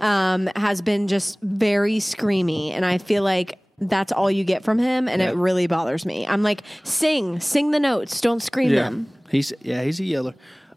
um, has been just very screamy, and I feel like that's all you get from him, and it really bothers me. I'm like, sing, sing the notes, don't scream yeah, them. he's yeah, he's a yeller.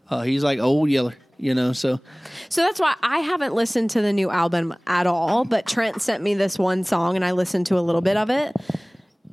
Uh, he's like old yeller, you know. So So that's why I haven't listened to the new album at all. But Trent sent me this one song, and I listened to a little bit of it.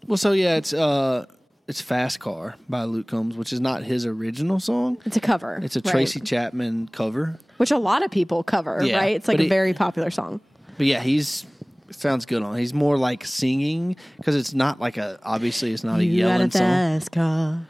Well, so yeah, it's uh, it's "Fast Car" by Luke Combs, which is not his original song. It's a cover. It's a right? Tracy Chapman cover. which a lot of people cover, Yeah, right? It's like a it- very popular song. But yeah, he's sounds good on. He's more like singing because it's not like a obviously it's not a you yelling song. fast car.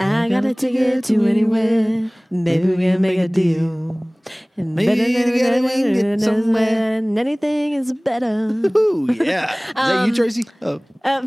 I got a ticket to anywhere. Maybe we can make a deal. And Maybe better than together we can get than somewhere. And anything is better. Ooh, yeah. Is that you, Tracy? Oh, Um,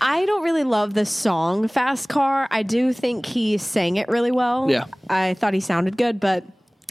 I don't really love the song Fast Car. I do think he sang it really well. Yeah. I thought he sounded good, but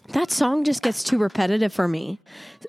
that song just gets too repetitive for me.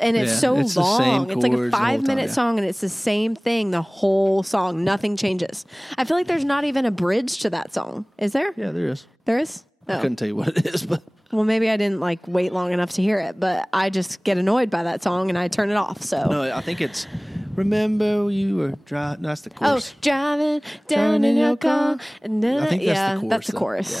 And it's Yeah, so it's long. It's like a chords the whole five time, minute yeah. song and it's the same thing the whole song. Nothing changes. I feel like there's not even a bridge to that song. Is there? yeah, there is. There is? I Oh. couldn't tell you what it is, but Well, maybe I didn't like wait long enough to hear it, but I just get annoyed by that song and I turn it off. So no, I think it's "Remember You Were Driving." No, that's the chorus. Oh, chorus. driving down in your car. And then, I think that's yeah, the chorus. that's the chorus.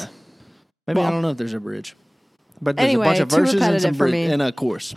Yeah. Maybe I don't know if there's a bridge, but there's Anyway, a bunch of verses and some and a chorus.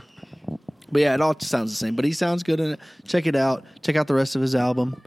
But yeah, it all sounds the same. But he sounds good in it. Check it out. Check out the rest of his album.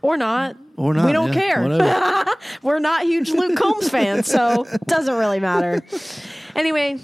Or not. Or not. We don't yeah, care. We're not huge Luke Combs fans, so it doesn't really matter. Anyway,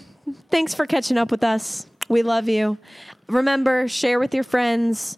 thanks for catching up with us. We love you. Remember, share with your friends,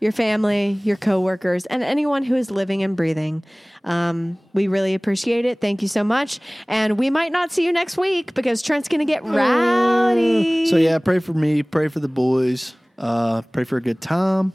your family, your coworkers, and anyone who is living and breathing. Um, we really appreciate it. Thank you so much. And we might not see you next week because Trent's going to get rowdy. so yeah, pray for me. Pray for the boys. Uh, pray for a good time.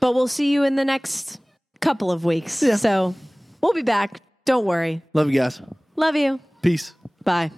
But we'll see you in the next couple of weeks. Yeah. So we'll be back. Don't worry. Love you guys. Love you. Peace. Bye.